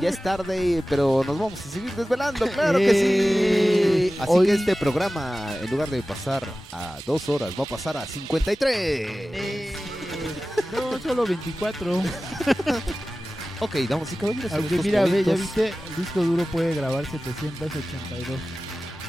Ya es tarde, pero nos vamos a seguir desvelando, claro que Eh, sí. Así hoy- que este programa, en lugar de pasar a dos horas, va a pasar a 53. No, solo 24. ok, damas y caballeros. Aunque mira, ve, ya viste, el disco duro puede grabar 782.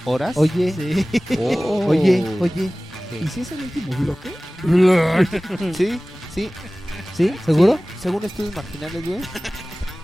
¿Horas? Oye, Sí. Oh. oye, oye. ¿Y si es el último bloque? Sí, sí. ¿Sí? ¿Seguro? Sí, según estudios marginales, güey.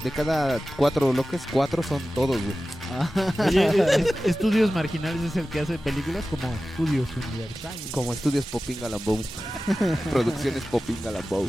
De cada cuatro bloques, cuatro son todos, güey. Oye, es- Estudios Marginales es el que hace películas como Estudios Universales. Como estudios Popinga Lambo. Producciones Popinga Lambo.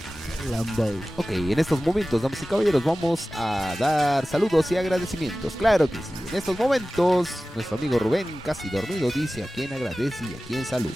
Lambo. Ok, en estos momentos, damas y caballeros, vamos a dar saludos y agradecimientos. Claro que sí. En estos momentos, nuestro amigo Rubén, casi dormido, dice a quién agradece y a quién saluda.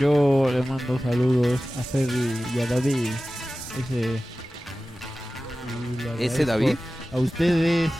Yo le mando saludos a Ferry y a David. Ese. ¿Ese David? A ustedes.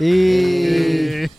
Y... Eh,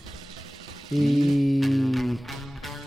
Y...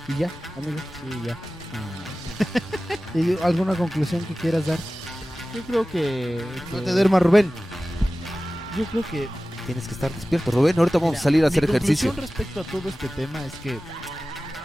Y ya, amigo. Sí, ya. ¿Y ¿Alguna conclusión que quieras dar? Yo creo que. No que- te duermas, Rubén. Yo creo que. Tienes que estar despierto, Rubén. Ahorita vamos Mira, a salir a mi hacer ejercicio. conclusión respecto a todo este tema es que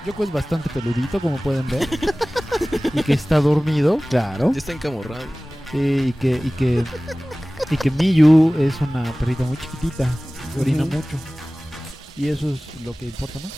Yoko es bastante peludito, como pueden ver. y que está dormido. Claro. Ya está encamorrado. Sí, y que, y que, y que Miyu es una perrita muy chiquitita. Orina mucho. Y eso es lo que importa más.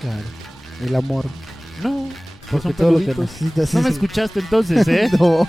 Claro. El amor. No, Porque son todo lo que necesitas No me escuchaste entonces, ¿eh? No.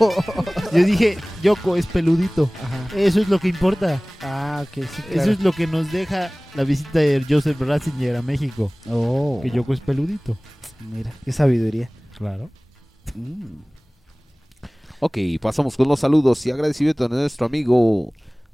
Yo dije, Yoko es peludito. Ajá. Eso es lo que importa. Ah, que sí, Eso claro. es lo que nos deja la visita de Joseph Ratzinger a México. Oh. Que Yoko es peludito. Mira, qué sabiduría. Claro. Mm. Ok, pasamos con los saludos y agradecimientos de nuestro amigo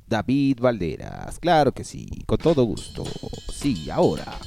David Valderas. Claro que sí, con todo gusto. Sí, ahora.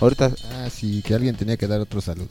Ahorita, Ah, sí, que alguien tenía que dar otro saludo.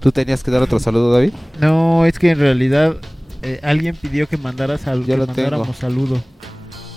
¿tú tenías que dar otro saludo, David? No, es que en realidad eh, alguien pidió que mandara sal Yo que lo mandáramos tengo. saludo.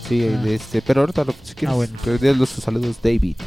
Sí, Ah. este, pero ahorita lo- si quieres, Ah, bueno. pero di los saludos, David.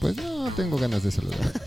Pues no tengo ganas de saludar.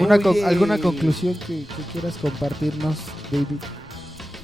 Una Oye. con- ¿Alguna conclusión que, que quieras compartirnos, David?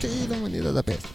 Sí, la humanidad apesta.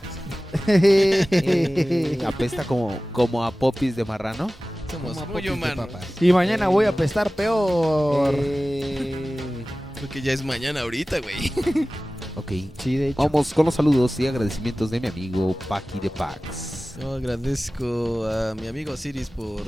Eh, apesta como, como a popis de marrano. Somos Como muy popis de humanos. papas. Y mañana voy a apestar peor. Eh, Porque ya es mañana ahorita, güey. ok, Sí, de hecho. vamos con los saludos y agradecimientos de mi amigo Paki de Pax. Yo agradezco a mi amigo Osiris por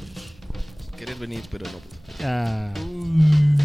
querer venir, pero no. pudo. Ah.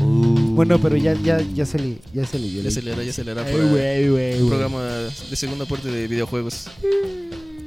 Bueno, pero ya, ya, ya se le, ya se le dio. Ya se le hará, ya se le hará güey. programa de segunda parte de videojuegos.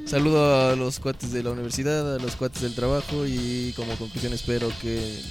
Saludo a los cuates de la universidad, a los cuates del trabajo y como conclusión espero que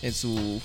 en su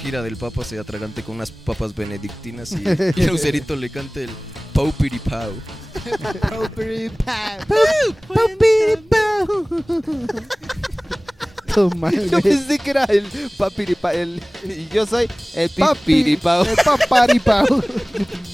gira del Papa se atragante con unas papas benedictinas y, y Lucerito le cante el Pau Piripau. Tu madre. Yo pensé que era el papiripa, el, y yo soy el papiripao. El paparipao.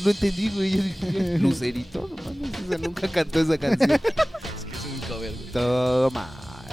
No entendí, güey. Lucerito, no mames, o sea, nunca cantó esa canción. Es que es un cover, güey. Todo mal.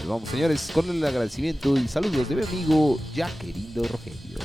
Vamos, señores, con el agradecimiento y saludos de mi amigo ya querido Rogelio.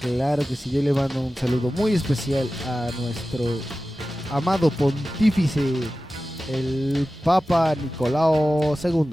Claro que sí, yo le mando un saludo muy especial a nuestro amado pontífice, el Papa Nicolao II.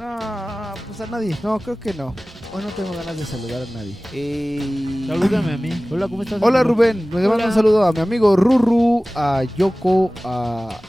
No, pues a nadie, no, creo que no. Hoy no tengo ganas de saludar a nadie. Eh, Salúdame a mí. Hola, ¿cómo estás? Hola amigo? Rubén, le mando un saludo a mi amigo Ruru, a Yoko, a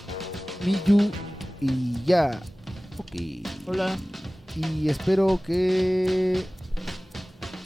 Miyu y ya. Ok. Hola. Y espero que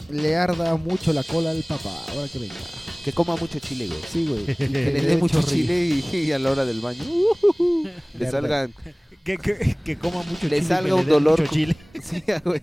le arda mucho la cola al papá ahora que venga. Que coma mucho chile, güey. Sí, güey. y Que le dé mucho chile y, y a la hora del baño le salgan Que, que, que coma mucho le chile. salga un dolor mucho chile. Sí, güey.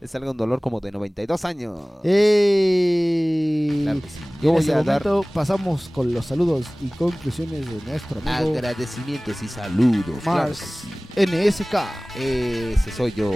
Le salga un dolor como de 92 años. ¡Ey! Claro que sí. Y Yo en voy este a dar momento pasamos con los saludos y conclusiones de nuestro amigo agradecimientos y saludos. Claro Mars sí. NSK. Ese soy yo.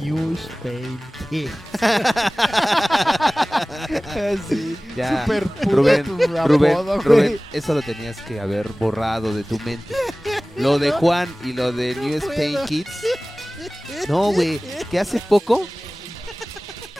News Pain Kids. sí. Ya, Super Rubén, Rubén. Rubén, eso lo tenías que haber borrado de tu mente. Lo de Juan y lo de New Spain Kids. No, güey, que hace poco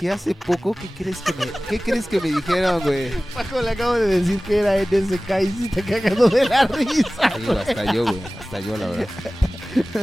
que hace poco, ¿qué crees que me, ¿qué crees que me dijeron, güey? Paco le acabo de decir que era NSK y se está cagando de la risa. Sí, hasta yo, güey, hasta yo, la verdad.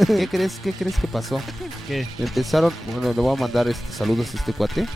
¿Qué crees, qué crees que pasó? ¿Qué? Me empezaron, bueno, le voy a mandar este saludos a este cuate.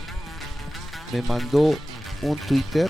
Me mandó un Twitter,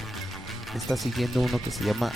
está siguiendo uno que se llama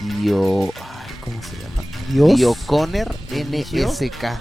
Dio, ¿cómo se llama? ¿Dios? Dioconer. NSK.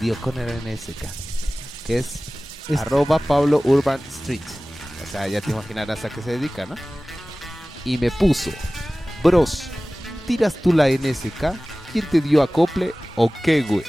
Dioconer NSK, que es Es- arroba Pablo Urban Street. O sea, ya te imaginarás a qué se dedica, ¿no? Y me puso, bros, ¿tiras tú la NSK? ¿Quién te dio acople o qué, güey?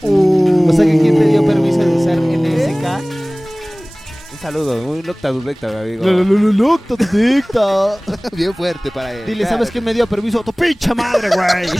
O sea que quién te dio permiso saludo, un noctadudecta, mi amigo. Totita. Bien fuerte para él. Dile. ¿sabes quién me dio permiso? ¡Tu pinche madre, güey!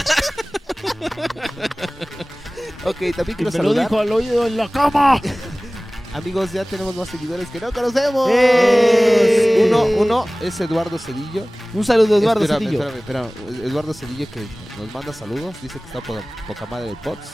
Ok, también quiero me lo saludar. dijo al oído en la cama. Amigos, ya tenemos más seguidores que no conocemos. ¡Eh! Uno, uno es Eduardo Cedillo. Un saludo, Eduardo Espérame, Cedillo. Espérame, espérame. Eduardo Cedillo que nos manda saludos. Dice que está por poca madre del POTS.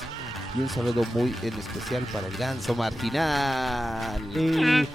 Y un saludo muy en especial para el ganso marginal. Eh,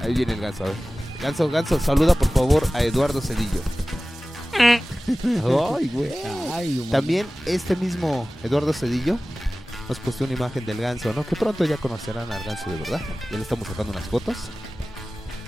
Ahí viene el ganso, a ver. Ganso, ganso, saluda por favor a Eduardo Cedillo. Ay, güey. Ay. También este mismo Eduardo Cedillo nos puso una imagen del ganso, ¿no? Que pronto ya conocerán al ganso de verdad. Ya le estamos sacando unas fotos.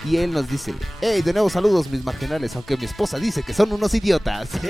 Y él nos dice, hey, de nuevo saludos mis marginales, aunque mi esposa dice que son unos idiotas.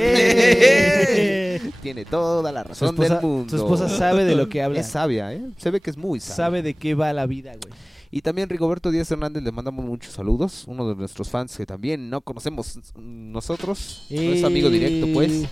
Tiene toda la razón esposa, del mundo. su esposa sabe de lo que habla. Es sabia, ¿eh? Se ve que es muy sabia. Sabe de qué va la vida, güey. Y también Rigoberto Díaz Hernández le mandamos muchos saludos. Uno de nuestros fans que también no conocemos nosotros. No es amigo directo, pues.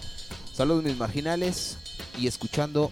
Saludos mis marginales. Y escuchando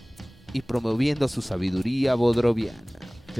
y promoviendo su sabiduría bodroviana.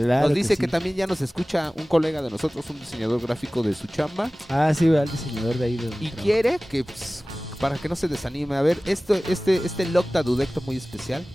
Claro nos dice sí. que, también ya nos escucha un colega de nosotros, un diseñador gráfico de su chamba. Ah, sí, el diseñador de ahí. de donde Y quiere que, pues, para que no se desanime, a ver, esto, este, este Locta Dudecto muy especial.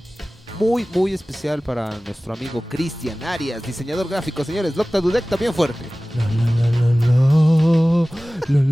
Muy, muy especial para nuestro amigo Cristian Arias, diseñador gráfico. Señores, Locta Dudecta bien fuerte. La la la la la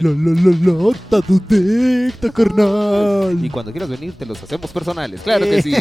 la la la la ta tu dicta, carnal. Y cuando quieras venir, te los hacemos personales. Claro que sí.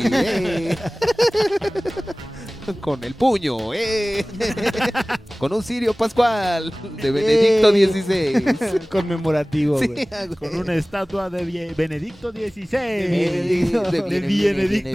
Eh. Con el puño, eh. Con un cirio pascual de Benedicto Eh. XVI. Conmemorativo, Sí, güey. güey. Con una estatua de Benedicto XVI. Benedicto. De Benedicto.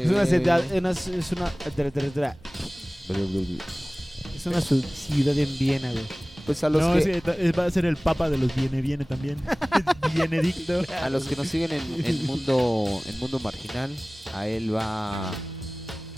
Es una ciudad, es una, es una ciudad en Viena, güey. Pues a los No, que... ta- es- va a ser el papa de los viene viene también. Benedicto. A los que nos siguen en, en mundo en mundo marginal, a él va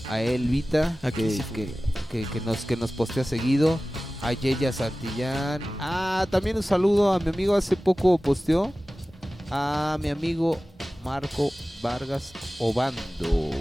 a él Vita Aquí que, sí que, que- que nos que nos postea seguido, a Yeya Santillán. Ah, también un saludo a mi amigo hace poco posteó a mi amigo Marco Vargas Obando.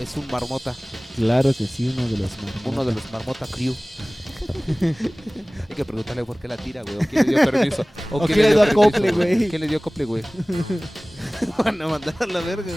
Es un marmota, Claro que sí, uno de los uno de los marmota crew. Hay que preguntarle por qué la tira, güey. O quién le dio permiso. O, O quién quién le dio permiso, acople, güey. ¿Quién le dio acople, güey? Van a mandar a la verga.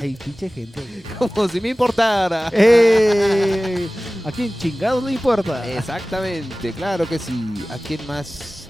Ay, pinche gente, güey. Como si me importara. ¡Eh! ¿A quién chingados no importa? Exactamente, claro que sí. ¿A quién más?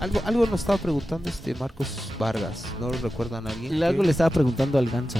Algo, algo nos estaba preguntando este Marcos Vargas. ¿No lo recuerdan a alguien? Algo le estaba preguntando al ganso.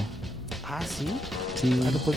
Ah, sí. Sí. Ah, lo pod-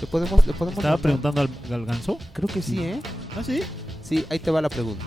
le podemos, le podemos ¿Estaba mandar? preguntando al, al ganso? Creo que sí, ¿eh? ¿Ah, sí? Sí, ahí te va la pregunta.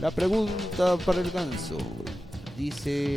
La pregunta para el ganso. Dice...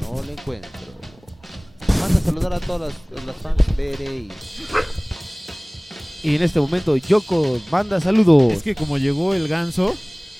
No le encuentro. Manda a saludar a todas las, las fans Bere y... En este momento, Yoko manda saludos. Es que como llegó el ganso,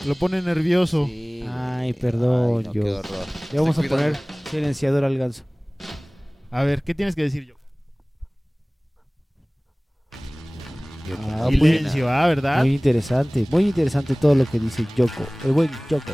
lo pone nervioso. Sí, Ay, perdón, Ay, no, yo. qué horror. Le vamos a poner silenciador al ganso. A ver, ¿qué tienes que decir yo? Ah, muy, Silencio, ah, ¿verdad? muy interesante, muy interesante todo lo que dice Yoko. El buen Yoko.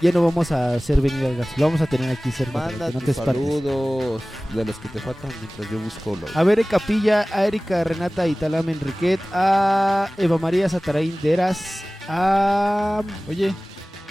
Ya no vamos a hacer venir al ganso, lo vamos a tener aquí cerca Manda no tus te saludos de los que te faltan mientras yo busco los... A ver, Capilla, a Erika Renata Italame Enriquet, a Eva María Sataraín Deras, a... Oye,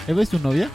¿Eva es tu novia?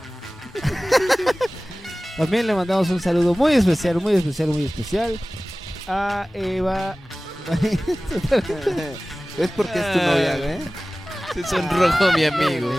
También le mandamos un saludo muy especial, muy especial, muy especial a Eva... ¿Es porque es tu novia, güey? Se sonrojó mi amigo.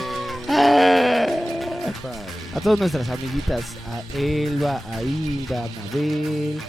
A todas nuestras amiguitas, a Elba, a Ida, a Mabel,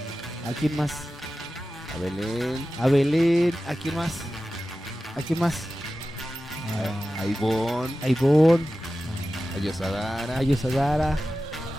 ¿a quién más? A Belén. A Belén. ¿A quién más? ¿A quién más? A Ivonne. A Ivonne. A Yosadara. A Yosadara.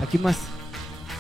¿A quién más?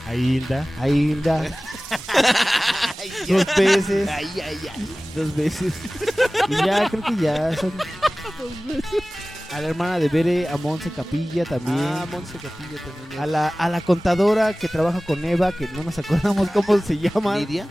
A Hilda. A Hilda. Dos veces. Ay, ay, ay. Dos veces. Y ya, creo que ya son. A la hermana de Bere, a Monse Capilla también. Ah, Monse Capilla también. A la, a la contadora que trabaja con Eva, que no nos acordamos cómo se llama. ¿Nidia?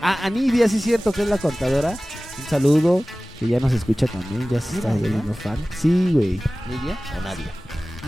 Ah, a Nidia, sí es cierto que es la contadora. Un saludo, que ya nos escucha también, ya se está volviendo fan. Sí, güey. ¿Nidia o Nadia?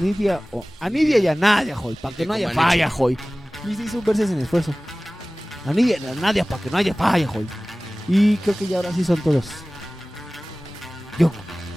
Nidia, o, a Nidia y a Nadia, joy, para que no haya falla, joy. Y se hizo un verse sin esfuerzo. A Nidia y a Nadia, para que no haya falla, joy. Y creo que ya ahora sí son todos. Yo,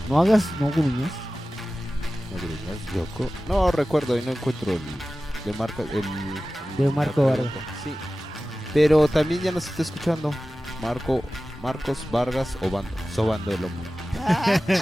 no hagas, no gruñas. No gruñas, Yoko. No recuerdo y no encuentro el de marca el De Marco Vargas. Sí. Pero también ya nos está escuchando Marco Marcos Vargas Obando, Sobando el hombro.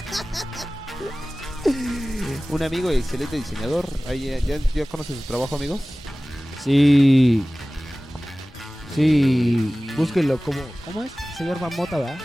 Un amigo y excelente diseñador. Ahí, ¿ya, ¿Ya conoces su trabajo, amigos? Sí. Sí. Búsquenlo como. ¿Cómo es? Señor Mamota, ¿verdad?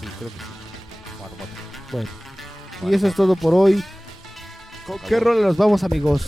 Sí, creo que sí. Marmota. Bueno. Y eso es todo por hoy. ¿Con qué rol nos vamos, amigos?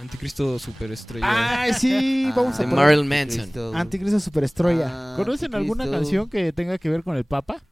Anticristo superestrella. Ah, sí, vamos a De Marilyn Manson. Anticristo Superestrella. ¿Conocen alguna canción que tenga que ver con el Papa?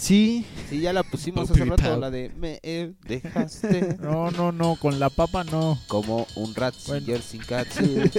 Sí. Sí, ya la pusimos hace rato, la de Me eh, dejaste No, no, no, con la papa no. como un rat Bueno. sin katsu.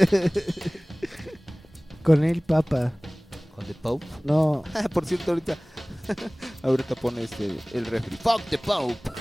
Con el Papa. ¿Con The Pope? No. Por cierto, ahorita ahorita pone este el refri. Fuck the Pope.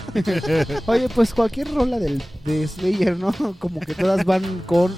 Oye, pues cualquier rola del, de Slayer, ¿no? Como que todas van con.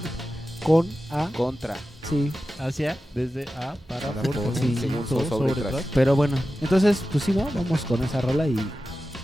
Con A. Contra. Sí. Hacia, desde A para Para por, por, según, según, so, so, sobre, sobre, tras. tras. Pero bueno, entonces, pues sí, ¿no? Vamos con esa rola y,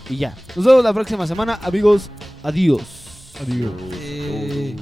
y ya. Nos vemos la próxima semana, amigos. Adiós. Adiós. Eh.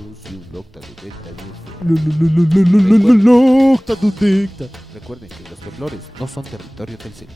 Recuerden que los temblores no son territorio del cielo.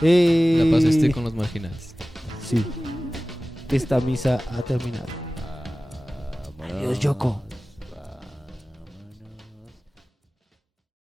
Eh, La paz esté con los marginales. Sí. Esta misa ha terminado. Adiós, Yoko.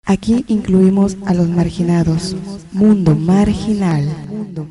Aquí incluimos a los marginados. Mundo marginal. Mundo.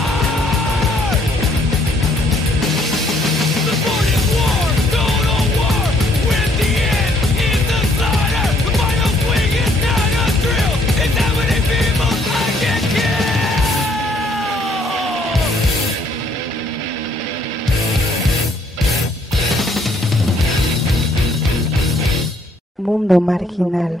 Mundo marginal.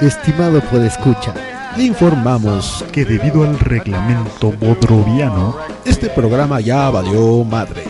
Estimado podescucha, le informamos que debido al reglamento bodroviano, este programa ya valió madre.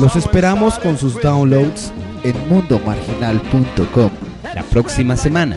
Los esperamos con sus downloads en mundomarginal.com la próxima semana.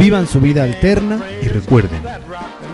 Vivan su vida alterna y recuerden,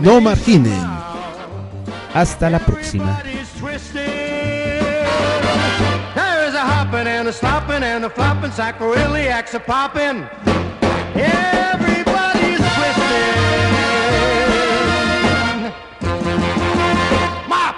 no marginen. Hasta la próxima. There's a hopping and a slopping and a flopping, sacroiliacs a popping. Everybody's twisting. Mop!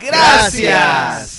Gracias.